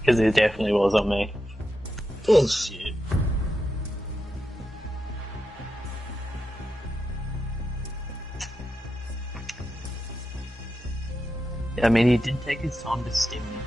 Because it definitely was on me. Oh, Bullshit. I mean, he did take his time to stim me.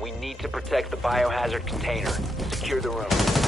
We need to protect the biohazard container. Secure the room.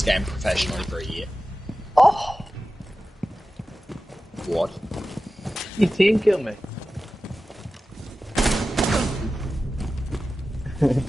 This game professionally for a year. Oh! What? You team killed me.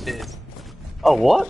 Cheers. Oh, what?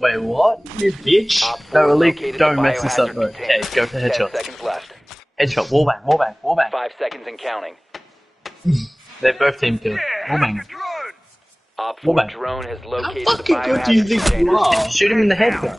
Wait, what? You bitch. Op No, 4 Elite, located don't the mess this up, bro. Okay, go for headshot. seconds left. Headshot, wallbang, wallbang, wallbang. Five seconds and counting. They're both team killed. Yeah, Wallbang. hack a. Op 4 drone has How located the fucking good do you think you are? Shoot him in the head, bro.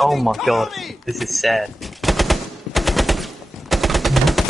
Oh my god, this is sad.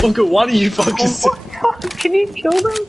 Fucker, one of you fuckers. Oh god, can you kill them?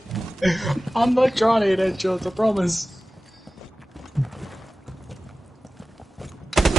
I'm not trying to hit headshots, I promise.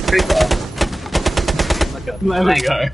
Pretty far. Okay. There we Thanks. go.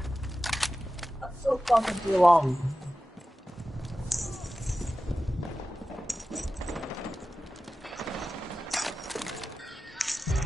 That's so fucking too long.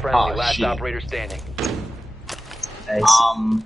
Friendly, Oh, last shit. operator standing. Ace. Um,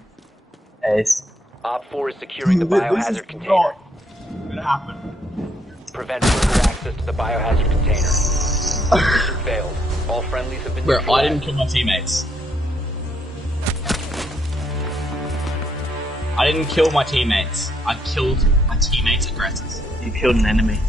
Ace. Op 4 is securing the This is biohazard container. not gonna happen. Prevent further access to the biohazard container. Mission failed. All friendlies have been Where I didn't kill my teammates. I didn't kill my teammates. I killed my teammates' aggressors. You killed an enemy.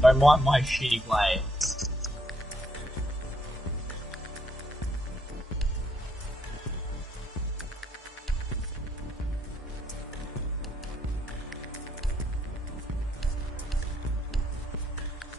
Don't mind my shitty play.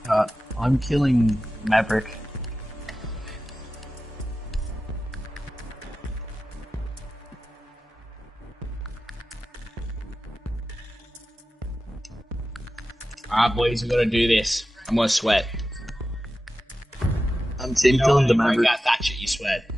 Uh, I'm killing Maverick. Alright, boys, we gotta do this. I'm gonna sweat. I'm team You know, killing the when you break Maverick. out that shit, you sweat.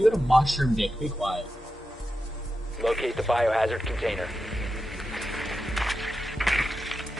You got a mushroom dick, be quiet. Locate the biohazard container.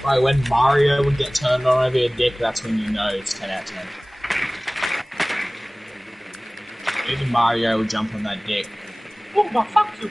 Right, when Mario would get turned on over your dick, that's when you know it's 10 out of 10. Even Mario would jump on that dick. Oh, my fuck you!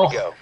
Oh. to go.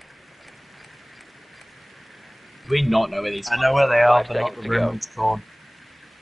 Do we not know where these I know where they are, but not the room it's called.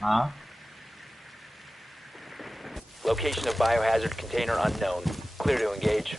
Huh? Location of biohazard container unknown. Clear to engage.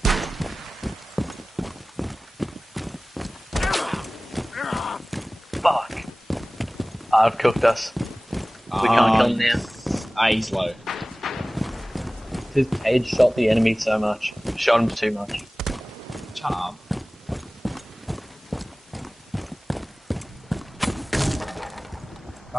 Fuck. Outcooked us. We can't kill him now. Ah, he's low. His page shot the enemy so much. Shot him too much. Shut up.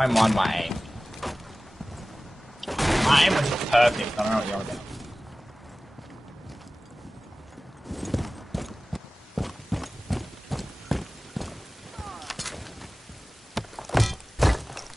Don't mind my aim. My aim was perfect, I don't know what you're on about.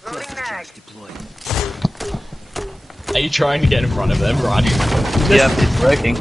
Loading mag. Are you trying to get in front of them, right? Yep, it's working.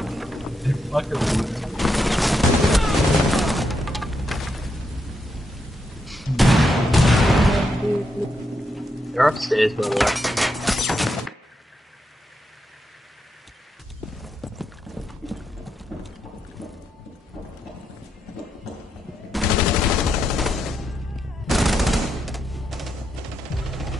Upstairs, by the way.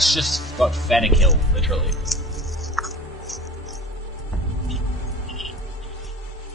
Ash just got fed a kill, literally.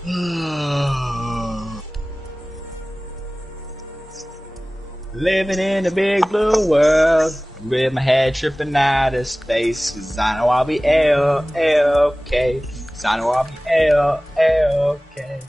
Living in a big blue world with my head tripping out of space. Cause I know I'll be L-K. Cause I know I'll be L-K.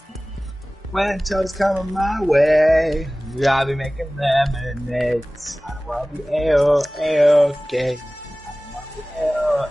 When time's coming my way, I'll be making lemonades. I know I'll be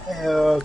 L,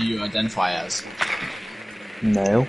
do you identify as? Male.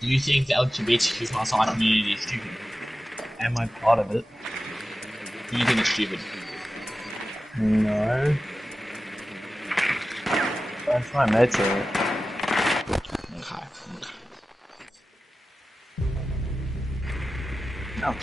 Do you think the LGBTQ plus I community is stupid? am I part of it? Do you think it's stupid? No. That's my mates are it. Okay. okay. No.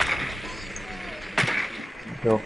Cool.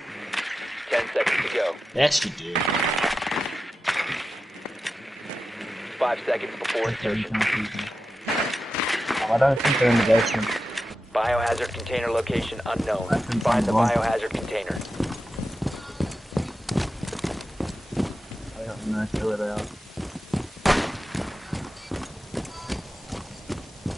Ten seconds to go. Yes, you do. Five seconds before insertion. I don't think they're in the basement. Biohazard container location unknown. I can Find the biohazard container. I don't know if where they are.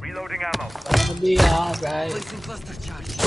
Reloading ammo. It'll be alright.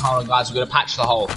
Placing cluster charge. Hold on, on, guys. We're gonna patch the hole.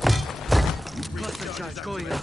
Cluster charge going up.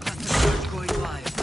Cluster charge going live.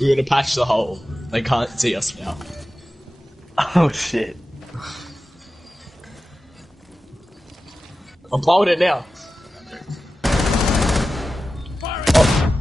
We're gonna patch the hole. They can't see us now. Oh shit. I'm blowing it now. Oh.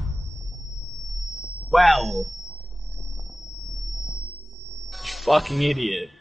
Well. You fucking idiot.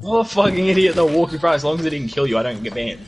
What a fucking idiot that walking front. As long as it didn't kill you, I don't get banned.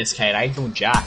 Yes, Kate? I ain't doing jack.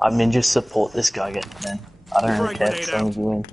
I mean, just support this guy getting man. I don't really care as long as you win.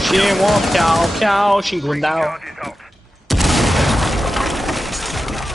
Shin won't cow, cow, shin going down. Charge is out.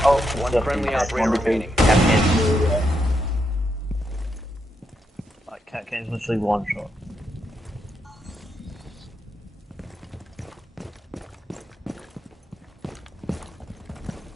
Oh, One friendly operator remaining. Kapkan's really, uh, like, Kapkan's literally one shot.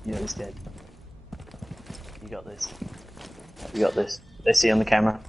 You got this, Gabe. You got this. You got this. They see on the camera.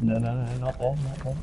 No, no, no, not there, not there.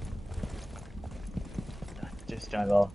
No, Just drive off.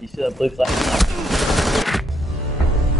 You see that blue flag?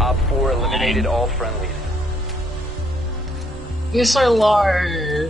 Op 4 eliminated all friendlies. You're so low.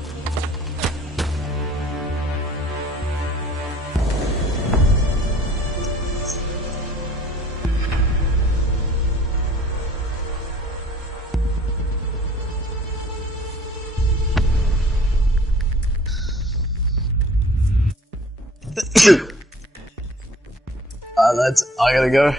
That's. I gotta go.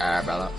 Alright, brother.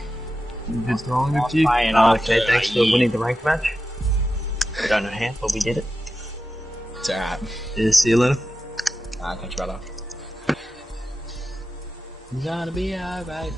What's wrong with you? Fine, after okay, thanks for winning the rank match. I don't know how, but we did it. It's alright. Yeah, see you later. Alright, thanks, brother. You gotta be alright.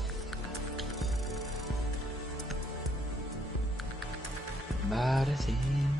About a thing.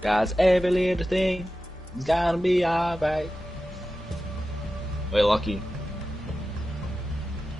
Guys, every little thing is gonna be alright. Wait, Lucky.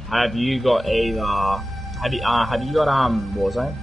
Have you got a, uh, have you, uh, have you got, um, Warzone?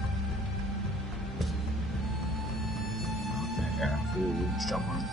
Okay, cool, we'll jump on.